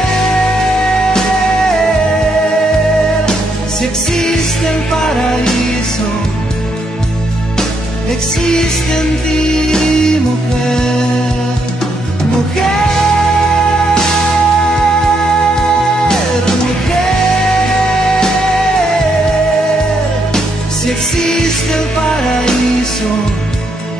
si existe el paraíso, existe en ti, mujer,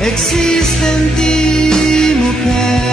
existe en ti, mujer.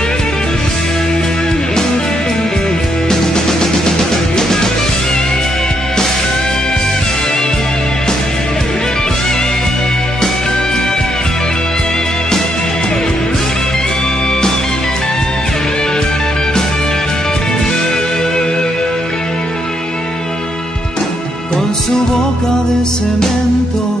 Su boca de cemento,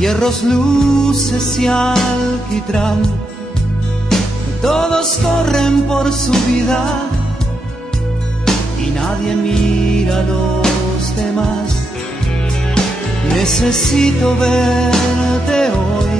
hierros, luces y alquitrán. Todos corren por su vida y nadie mira a los demás. Necesito verte hoy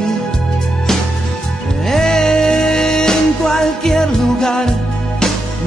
en cualquier lugar.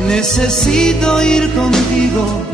Necesito ir contigo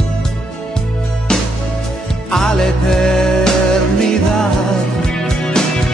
a la eternidad.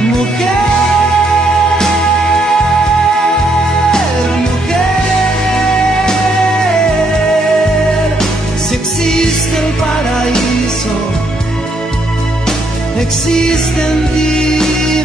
Mujer, mujer, si existe el paraíso, existe en ti,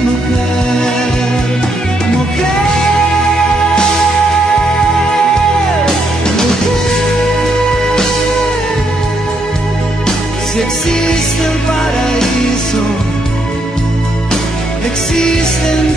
mujer, mujer, mujer. Si el paraíso, existe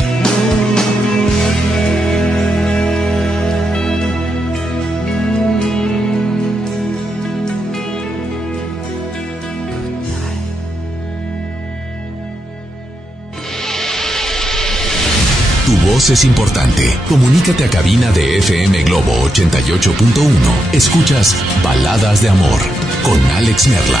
es importante. Comunícate a cabina de FM Globo 88.1. Escuchas Baladas de Amor con Alex Merla.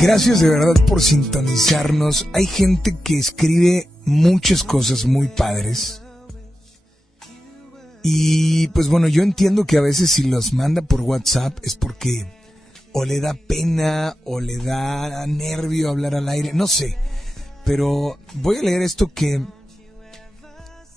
Gracias de verdad por sintonizarnos. Hay gente que escribe muchas cosas muy padres. Y pues bueno, yo entiendo que a veces si los manda por WhatsApp es porque o le da pena o le da nervio hablar al aire, no sé. Pero voy a leer esto que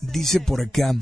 dice por acá.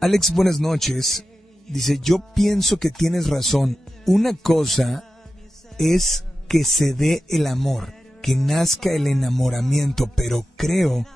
Alex, buenas noches. Dice, yo pienso que tienes razón. Una cosa es que se dé el amor, que nazca el enamoramiento, pero creo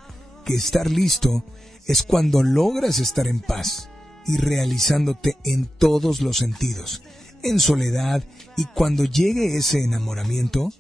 que estar listo es cuando logras estar en paz y realizándote en todos los sentidos, en soledad y cuando llegue ese enamoramiento,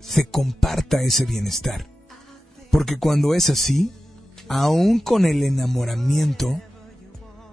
se comparta ese bienestar. Porque cuando es así, aún con el enamoramiento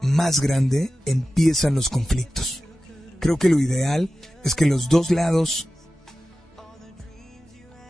más grande, empiezan los conflictos. Creo que lo ideal es que los dos lados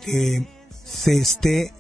que se esté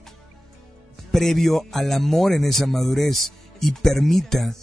previo al amor en esa madurez y permita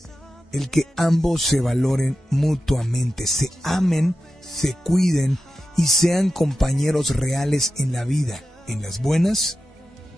el que ambos se valoren mutuamente, se amen, se cuiden y sean compañeros reales en la vida, en las buenas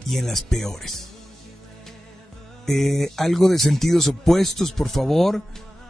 y en las peores. Eh, algo de sentidos opuestos, por favor,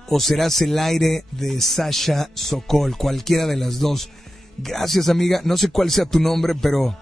o serás el aire de Sasha Sokol, cualquiera de las dos. Gracias, amiga. No sé cuál sea tu nombre, pero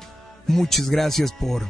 muchas gracias por,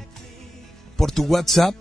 por tu WhatsApp.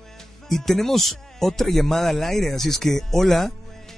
Y tenemos otra llamada al aire, así es que, hola,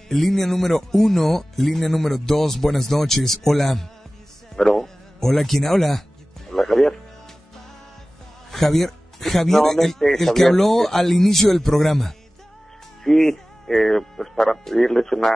línea número uno, línea número dos, buenas noches, hola. Pero, Hola, ¿quién habla? hola Javier. Javier, Javier, el, que Javier. habló al inicio del programa. Sí, eh, pues para pedirles una,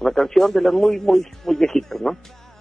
una canción de las muy, muy, muy viejitas, ¿no?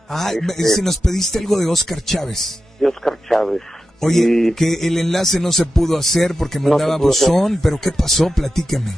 Ah, Este- si nos pediste algo de Oscar Chávez. De Oscar Chávez. Oye, que el enlace no se pudo hacer porque No mandaba se pudo hacer. buzón, pero ¿qué pasó? Platícame.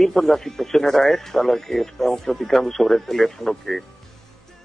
Sí, pues la situación era esa, la que estábamos platicando sobre el teléfono que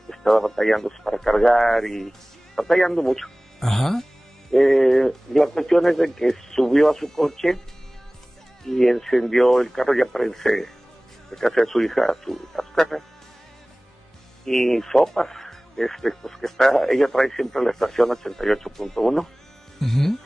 estaba batallando para cargar y batallando mucho. Ajá. Eh, la cuestión es de que subió a su coche y encendió el carro ya para irse de casa de su hija a su, a su casa. Y sopas, este, pues que está, ella trae siempre la estación 88.1. Ujú.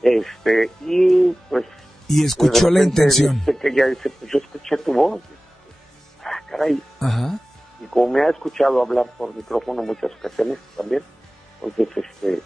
Este, y pues. Y escuchó la intención. dice que ella dice, pues yo escuché tu voz. Ah, caray. Ajá. Y como me ha escuchado hablar por micrófono muchas ocasiones también, entonces este,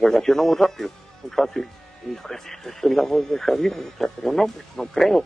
relacionó muy rápido, muy fácil. Y dijo, esa es la voz de Javier, o sea, pero no, pues no creo.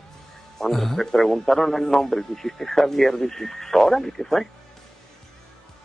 Cuando te preguntaron el nombre, dijiste Javier, dices, órale, ¿qué fue?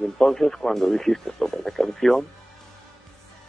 Y entonces cuando dijiste sobre la canción,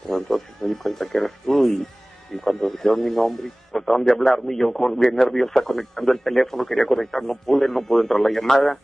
bueno, entonces me di cuenta que eras tú y, y cuando dijeron mi nombre, trataron de hablarme, y yo bien nerviosa conectando el teléfono, quería conectar, no pude, no pude entrar la llamada.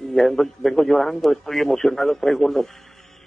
Y ando- vengo llorando, estoy emocionado, traigo los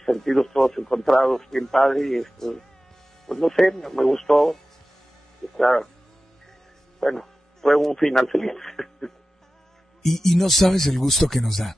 sentidos todos encontrados, bien padre, y esto, pues no sé, me, me gustó. Está, bueno, fue un final feliz. Y, y no sabes el gusto que nos da.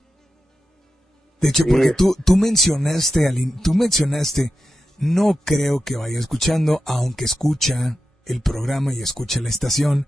De hecho, Sí. porque tú, tú mencionaste, tú mencionaste, no creo que vaya escuchando, aunque escucha el programa y escucha la estación.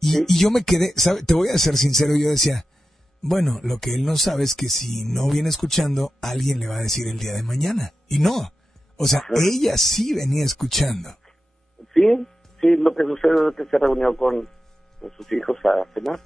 Y, y yo me quedé, ¿sabe? te voy a ser sincero, yo decía, bueno, lo que él no sabe es que si no viene escuchando, alguien le va a decir el día de mañana. Y no. O sea, ella sí venía escuchando. Sí, sí, lo que sucede es que se reunió con, con sus hijos a cenar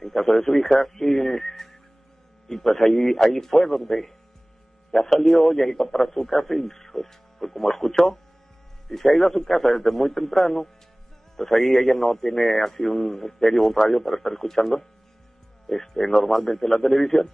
en casa de su hija y, y pues ahí ahí fue donde ya salió, ya iba para su casa y pues, pues como escuchó, y se ha ido a su casa desde muy temprano, pues ahí ella no tiene así un estéreo o un radio para estar escuchando este normalmente la televisión,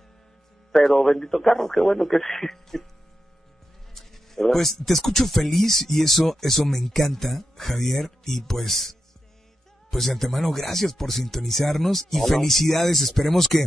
pero bendito carro, qué bueno que sí. ¿Verdad? Pues te escucho feliz y eso, eso me encanta, Javier, y pues, pues de antemano gracias por sintonizarnos y felicidades. Esperemos que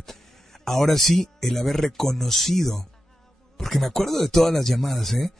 ahora sí el haber reconocido, porque me acuerdo de todas las llamadas, ¿eh?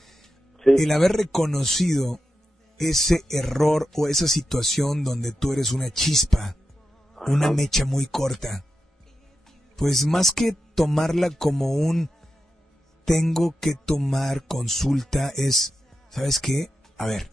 El haber reconocido ese error o esa situación donde tú eres una chispa, una mecha muy corta, pues más que tomarla como un tengo que tomar consulta es, ¿sabes qué? A ver,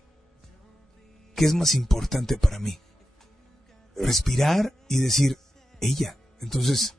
¿qué es más importante para mí? Respirar y decir, ella. Entonces,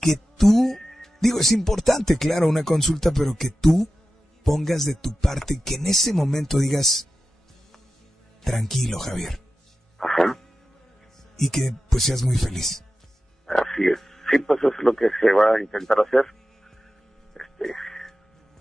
que tú, digo, es importante, claro, una consulta, pero que tú pongas de tu parte, que en ese momento digas, tranquilo, Javier. Y que pues seas muy feliz. Así es. Sí, pues eso es lo que se va a intentar hacer. Este,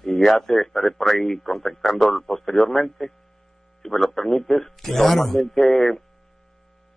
y ya te estaré por ahí contactando posteriormente, si me lo permites. Normalmente,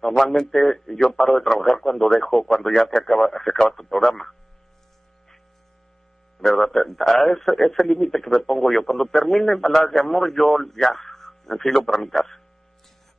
normalmente yo paro de trabajar cuando dejo, cuando ya te acaba, se acaba tu programa. ¿Verdad? A ese, ese límite que me pongo yo. Cuando termine Baladas de Amor, yo ya me enfilo para mi casa.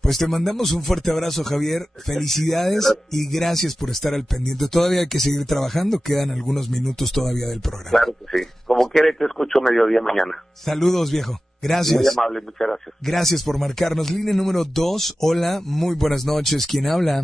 Pues te mandamos un fuerte abrazo, Javier. Felicidades y gracias por estar al pendiente. Todavía hay que seguir trabajando, quedan algunos minutos todavía del programa. Claro que sí. Como quiere, te escucho mediodía mañana. Saludos, viejo. Muy Gracias. amable, muchas gracias. Gracias por marcarnos. Línea número 2. Hola, muy buenas noches. ¿Quién habla?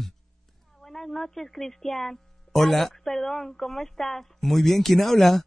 Buenas noches, Cristian. Hola. Alex, perdón, ¿cómo estás? Muy bien, ¿quién habla?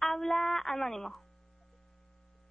Habla Anónimo.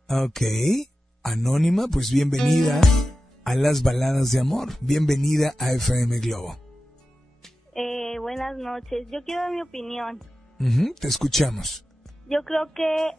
Ok. Anónima, pues bienvenida a las baladas de amor. Bienvenida a FM Globo. Eh, buenas noches. Yo quiero dar mi opinión. Te escuchamos. Yo creo que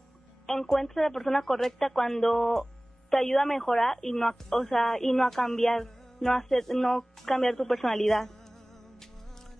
encuentras a la persona correcta cuando te ayuda a mejorar y no, a- o sea, y no a cambiar, no a hacer, no cambiar tu personalidad.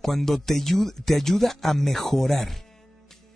Cuando te ayuda, te ayuda a mejorar,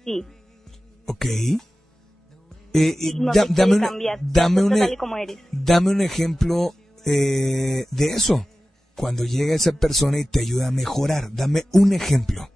Sí. ¿Ok? Eh, eh, No da- dame, cambiar. dame, como eres. dame un ejemplo eh, de eso. Cuando llega esa persona y te ayuda a mejorar, dame un ejemplo.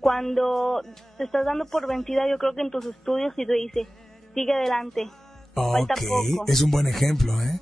Cuando te estás dando por vencida, yo creo que en tus estudios y te dice, sigue adelante. Ok, poco. es un buen ejemplo, ¿eh?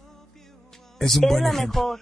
Es un Eres buen la ejemplo. mejor.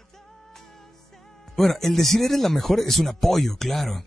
Bueno, el decir eres la mejor es un apoyo, claro.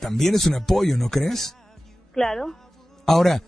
También es un apoyo, ¿no crees? Claro. Ahora,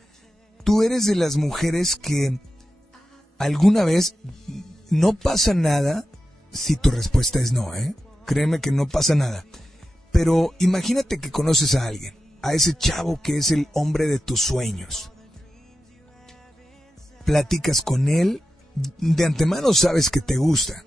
tú eres de las mujeres que alguna vez no pasa nada si tu respuesta es no, ¿eh? Créeme que no pasa nada. Pero imagínate que conoces a alguien, a ese chavo que es el hombre de tus sueños. Platicas con él, de antemano sabes que te gusta,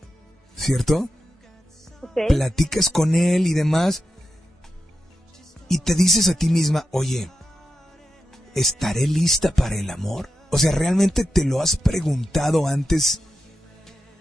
¿cierto? Platicas con él y demás, y te dices a ti misma, oye, ¿estaré lista para el amor? O sea, ¿realmente te lo has preguntado antes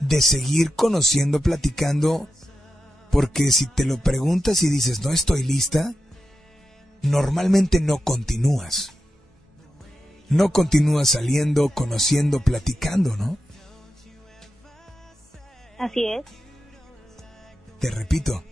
de seguir conociendo, platicando? Porque si te lo preguntas y dices, no estoy lista, normalmente no continúas. No continúas saliendo, conociendo, platicando, ¿no? Así es. Te repito,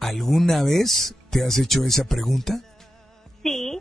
¿alguna vez te has hecho esa pregunta? Sí.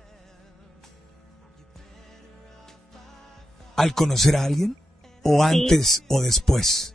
¿Al conocer a alguien? ¿O Sí. antes o después?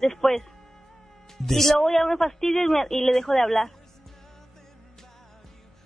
Después. Des- Y luego ya me fastidio y, me- y le dejo de hablar.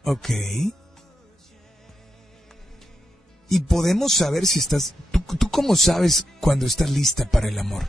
Ok. Y podemos saber si estás... ¿Tú, tú cómo sabes cuando estás lista para el amor?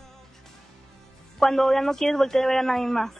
Cuando ya no quieres volver a ver a nadie más.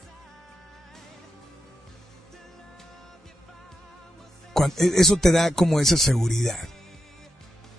E- eso te da como esa seguridad.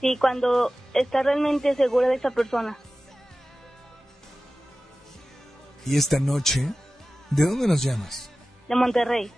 Sí, cuando estás realmente segura de esa persona. Y esta noche, ¿de dónde nos llamas? De Monterrey.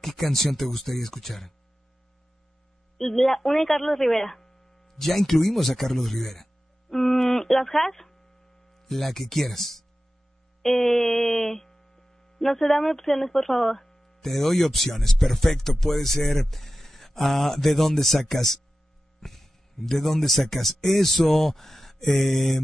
¿Qué canción te gustaría escuchar? La, una de Carlos Rivera. Ya incluimos a Carlos Rivera. Mm, ¿Las has? La que quieras. Eh, no sé, dame opciones, por favor. Te doy opciones. Perfecto. Puede ser... ah, ¿De dónde sacas? ¿De dónde sacas eso? Eh,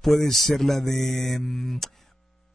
puede ser la de... mm,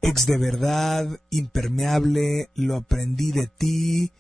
Ex de verdad, impermeable, lo aprendí de ti,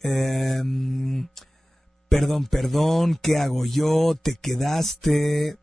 em, perdón, perdón, ¿qué hago yo? ¿Te quedaste?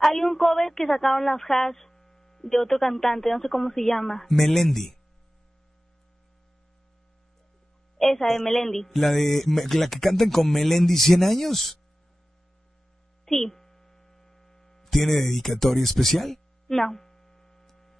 Hay un cover que sacaron las hash de otro cantante, no sé cómo se llama. Melendi, Esa de Melendi. la de la que cantan con Melendi 100 años, Sí, ¿tiene dedicatoria especial? no.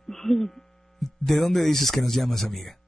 ¿De dónde dices que nos llamas, amiga?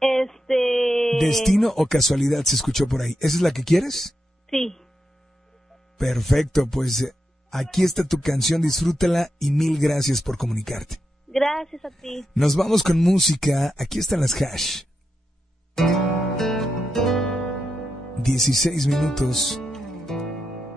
Este. ¿Destino o casualidad se escuchó por ahí? ¿Esa es la que quieres? Sí. Perfecto, pues eh, aquí está tu canción, disfrútala y mil gracias por comunicarte. Gracias a ti. Nos vamos con música. Aquí están las hash. 16 minutos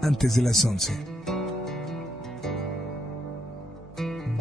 antes de las 11.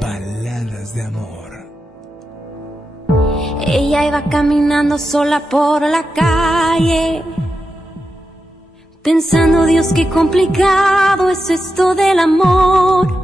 Baladas de amor. Ella iba caminando sola por la calle, pensando, Dios, qué complicado es esto del amor.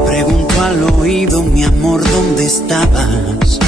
Estabas?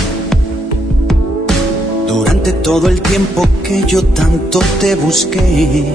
Durante todo el tiempo que yo tanto te busqué.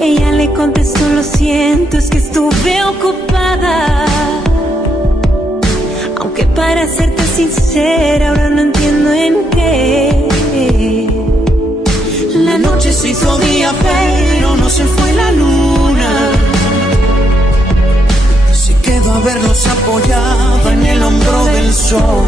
Ella le contestó, lo siento, es que estuve ocupada. Aunque para serte sincera, ahora no entiendo en qué. La noche se hizo día, pero no se fue la luna. A verlos apoyado en el hombro del sol.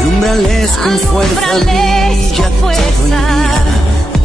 Alumbrales con fuerza, brilla con todo el fuerza día.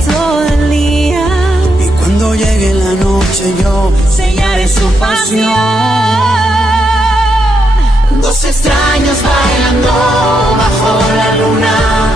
todo el día. Y cuando llegue la noche yo sellaré su pasión. Dos extraños bailando bajo la luna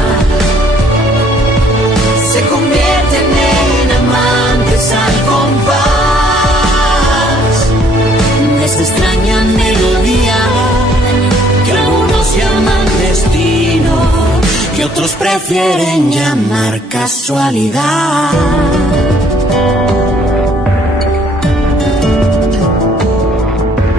otros prefieren llamar casualidad.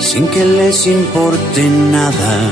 Sin que les importe nada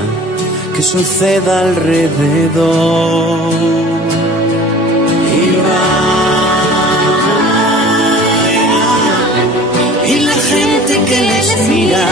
que suceda alrededor. Que les mira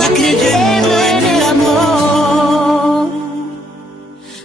va creyendo en el amor.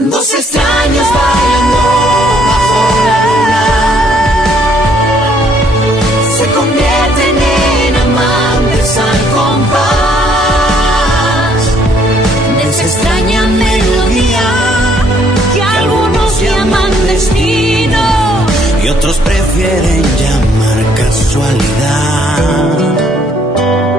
Dos extraños bailando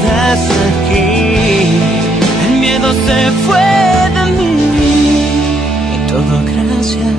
dudas aquí, el miedo se fue de mí y todo gracias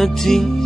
a ti.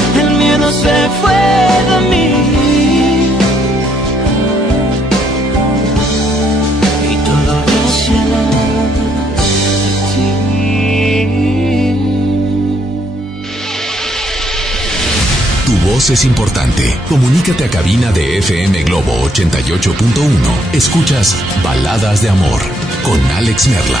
Comunícate a cabina de FM Globo 88.1. Escuchas Baladas de Amor con Alex Merla.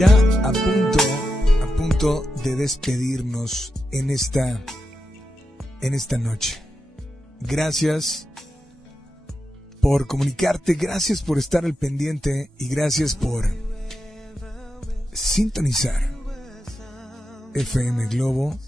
Ya a punto, a punto de despedirnos en esta, en esta noche. Gracias por comunicarte, gracias por estar al pendiente y gracias por sintonizar FM Globo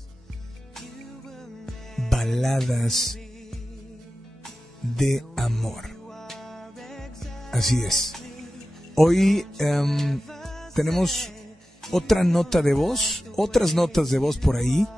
Baladas de Amor. Así es. Hoy em, tenemos otra nota de voz, otras notas de voz por ahí.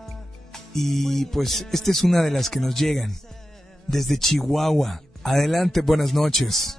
Y pues esta es una de las que nos llegan desde Chihuahua. Adelante, buenas noches.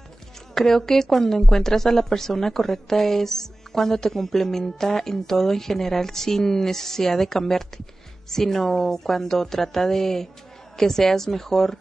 Creo que cuando encuentras a la persona correcta es cuando te complementa en todo en general sin necesidad de cambiarte, sino cuando trata de que seas mejor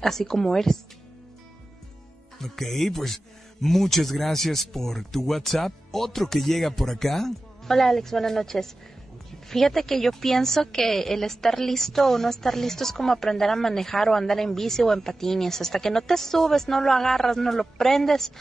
así como eres. Ok, pues muchas gracias por tu WhatsApp. Otro que llega por acá. Hola Alex, buenas noches. Fíjate que yo pienso que el estar listo o no estar listo es como aprender a manejar o andar en bici o en patines. Hasta que no te subes, no lo agarras, no lo prendes,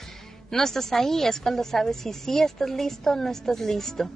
no estás ahí. Es cuando sabes si sí estás listo o no estás listo.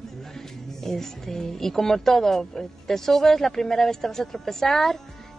Este, y como todo, te subes, la primera vez te vas a tropezar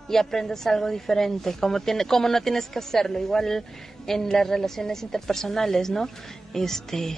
y aprendes algo diferente, como, tiene, como no tienes que hacerlo. Igual en las relaciones interpersonales, ¿no? Este,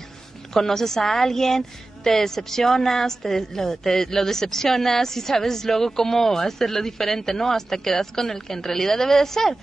conoces a alguien, te decepcionas, te, lo, te, lo decepcionas y sabes luego cómo hacerlo diferente, ¿no? Hasta que das con el que en realidad debe de ser.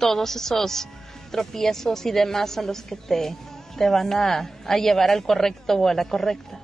Todos esos tropiezos y demás son los que te, te van a, a llevar al correcto o a la correcta.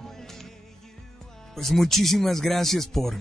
Pues muchísimas gracias por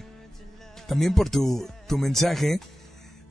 también por tu, tu mensaje.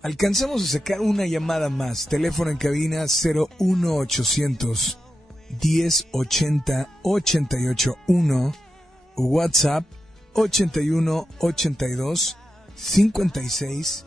Alcanzamos a sacar una llamada más. Teléfono en cabina 01800 1080 881 WhatsApp 81 82 56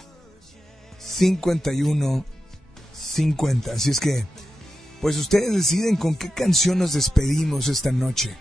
51 50. Así es que, pues ustedes deciden con qué canción nos despedimos esta noche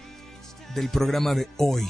del programa de hoy.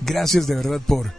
Gracias de verdad por,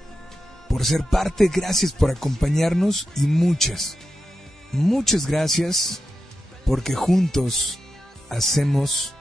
por ser parte, gracias por acompañarnos y muchas, muchas gracias porque juntos hacemos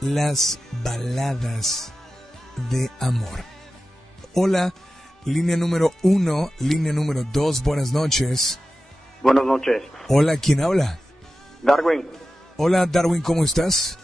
las baladas de amor. Hola, línea número uno, línea número dos, buenas noches. Buenas noches. Hola, ¿quién habla? Darwin. Hola, Darwin, ¿cómo estás?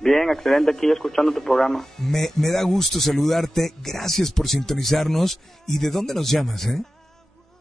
Bien, excelente aquí escuchando tu programa. Me, me da gusto saludarte, gracias por sintonizarnos. ¿Y de dónde nos llamas, eh?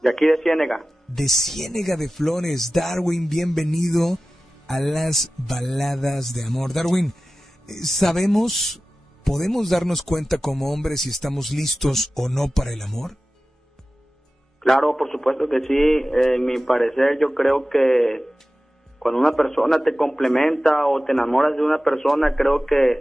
De aquí de Ciénega. de Ciénega de Flores. Darwin, bienvenido a las baladas de amor. Darwin, eh, sabemos, podemos darnos cuenta como hombres si estamos listos o no para el amor. Claro, por supuesto que sí. En mi parecer, yo creo que cuando una persona te complementa o te enamoras de una persona, creo que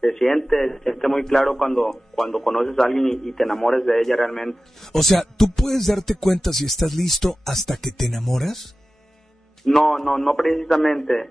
se siente, se siente muy claro cuando, cuando conoces a alguien y, y te enamores de ella realmente. O sea, ¿tú puedes darte cuenta si estás listo hasta que te enamoras? No, no, no precisamente.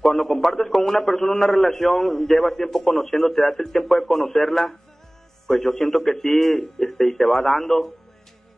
Cuando compartes con una persona una relación, llevas tiempo conociendo, te das el tiempo de conocerla, pues yo siento que sí, este, y se va dando.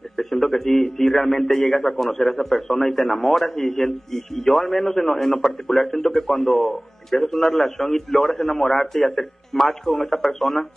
Este, siento que sí, sí realmente llegas a conocer a esa persona y te enamoras y, y yo al menos en lo, en lo particular siento que cuando empiezas una relación y logras enamorarte y hacer match con esa persona,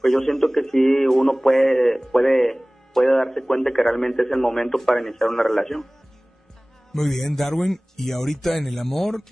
pues yo siento que sí uno puede, puede, puede darse cuenta que realmente es el momento para iniciar una relación. Muy bien, Darwin. Y ahorita en el amor,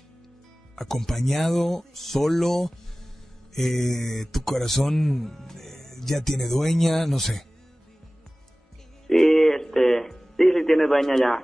acompañado, solo, eh, tu corazón eh, ya tiene dueña, no sé. Sí, este, sí, sí tiene dueña ya.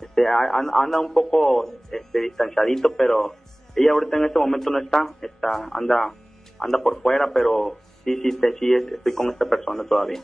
Este, anda un poco este, distanciadito, pero ella ahorita en este momento no está, está, anda, anda por fuera, pero sí, sí, te- sí, es- estoy con esta persona todavía.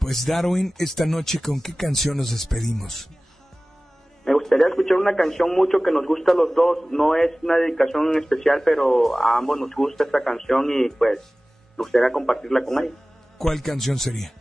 Pues Darwin, esta noche, ¿con qué canción nos despedimos? Me gustaría escuchar una canción mucho que nos gusta a los dos. No es una dedicación en especial, pero a ambos nos gusta esta canción y pues me gustaría compartirla con ella. ¿Cuál canción sería?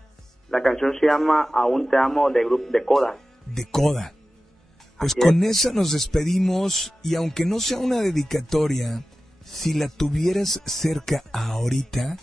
La canción se llama Aún te amo de grupo de Coda. De Coda. Pues Así es. con esa nos despedimos y aunque no sea una dedicatoria, si la tuvieras cerca ahorita,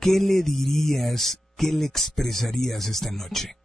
¿qué le dirías, qué le expresarías esta noche?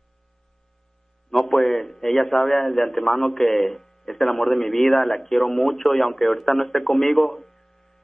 No, pues ella sabe de antemano que es el amor de mi vida, la quiero mucho y aunque ahorita no esté conmigo,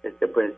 este pues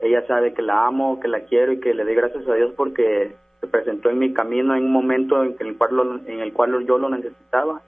ella sabe que la amo, que la quiero y que le doy gracias a Dios porque se presentó en mi camino en un momento en, que el cual lo- en el cual yo lo necesitaba.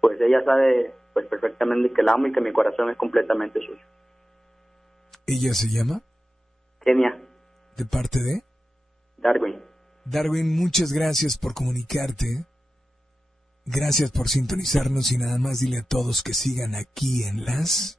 Pues ella sabe pues perfectamente que la amo y que mi corazón es completamente suyo. ¿Ella se llama? Kenia, ¿De parte de? Darwin. Darwin, muchas gracias por comunicarte. Gracias por sintonizarnos y nada más dile a todos que sigan aquí en las...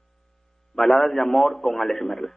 Baladas de amor con Alex Merla.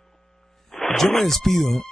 Yo me despido.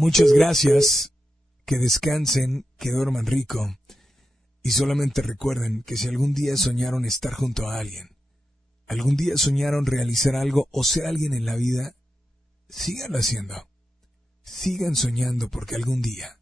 Muchas gracias. Que descansen, que duerman rico. Y solamente recuerden que si algún día soñaron estar junto a alguien, algún día soñaron realizar algo o ser alguien en la vida, síganlo haciendo. Sigan soñando porque algún día,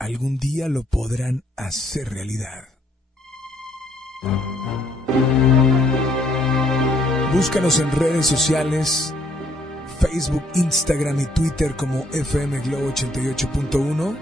algún día lo podrán hacer realidad. Búscanos en redes sociales, Facebook, Instagram y Twitter como FM Globo 88.1,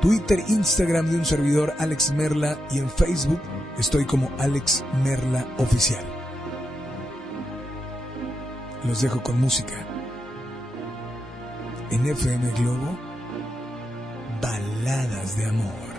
Twitter, Instagram de un servidor Alex Merla y en Facebook estoy como Alex Merla Oficial. Los dejo con música. En FM Globo, baladas de amor.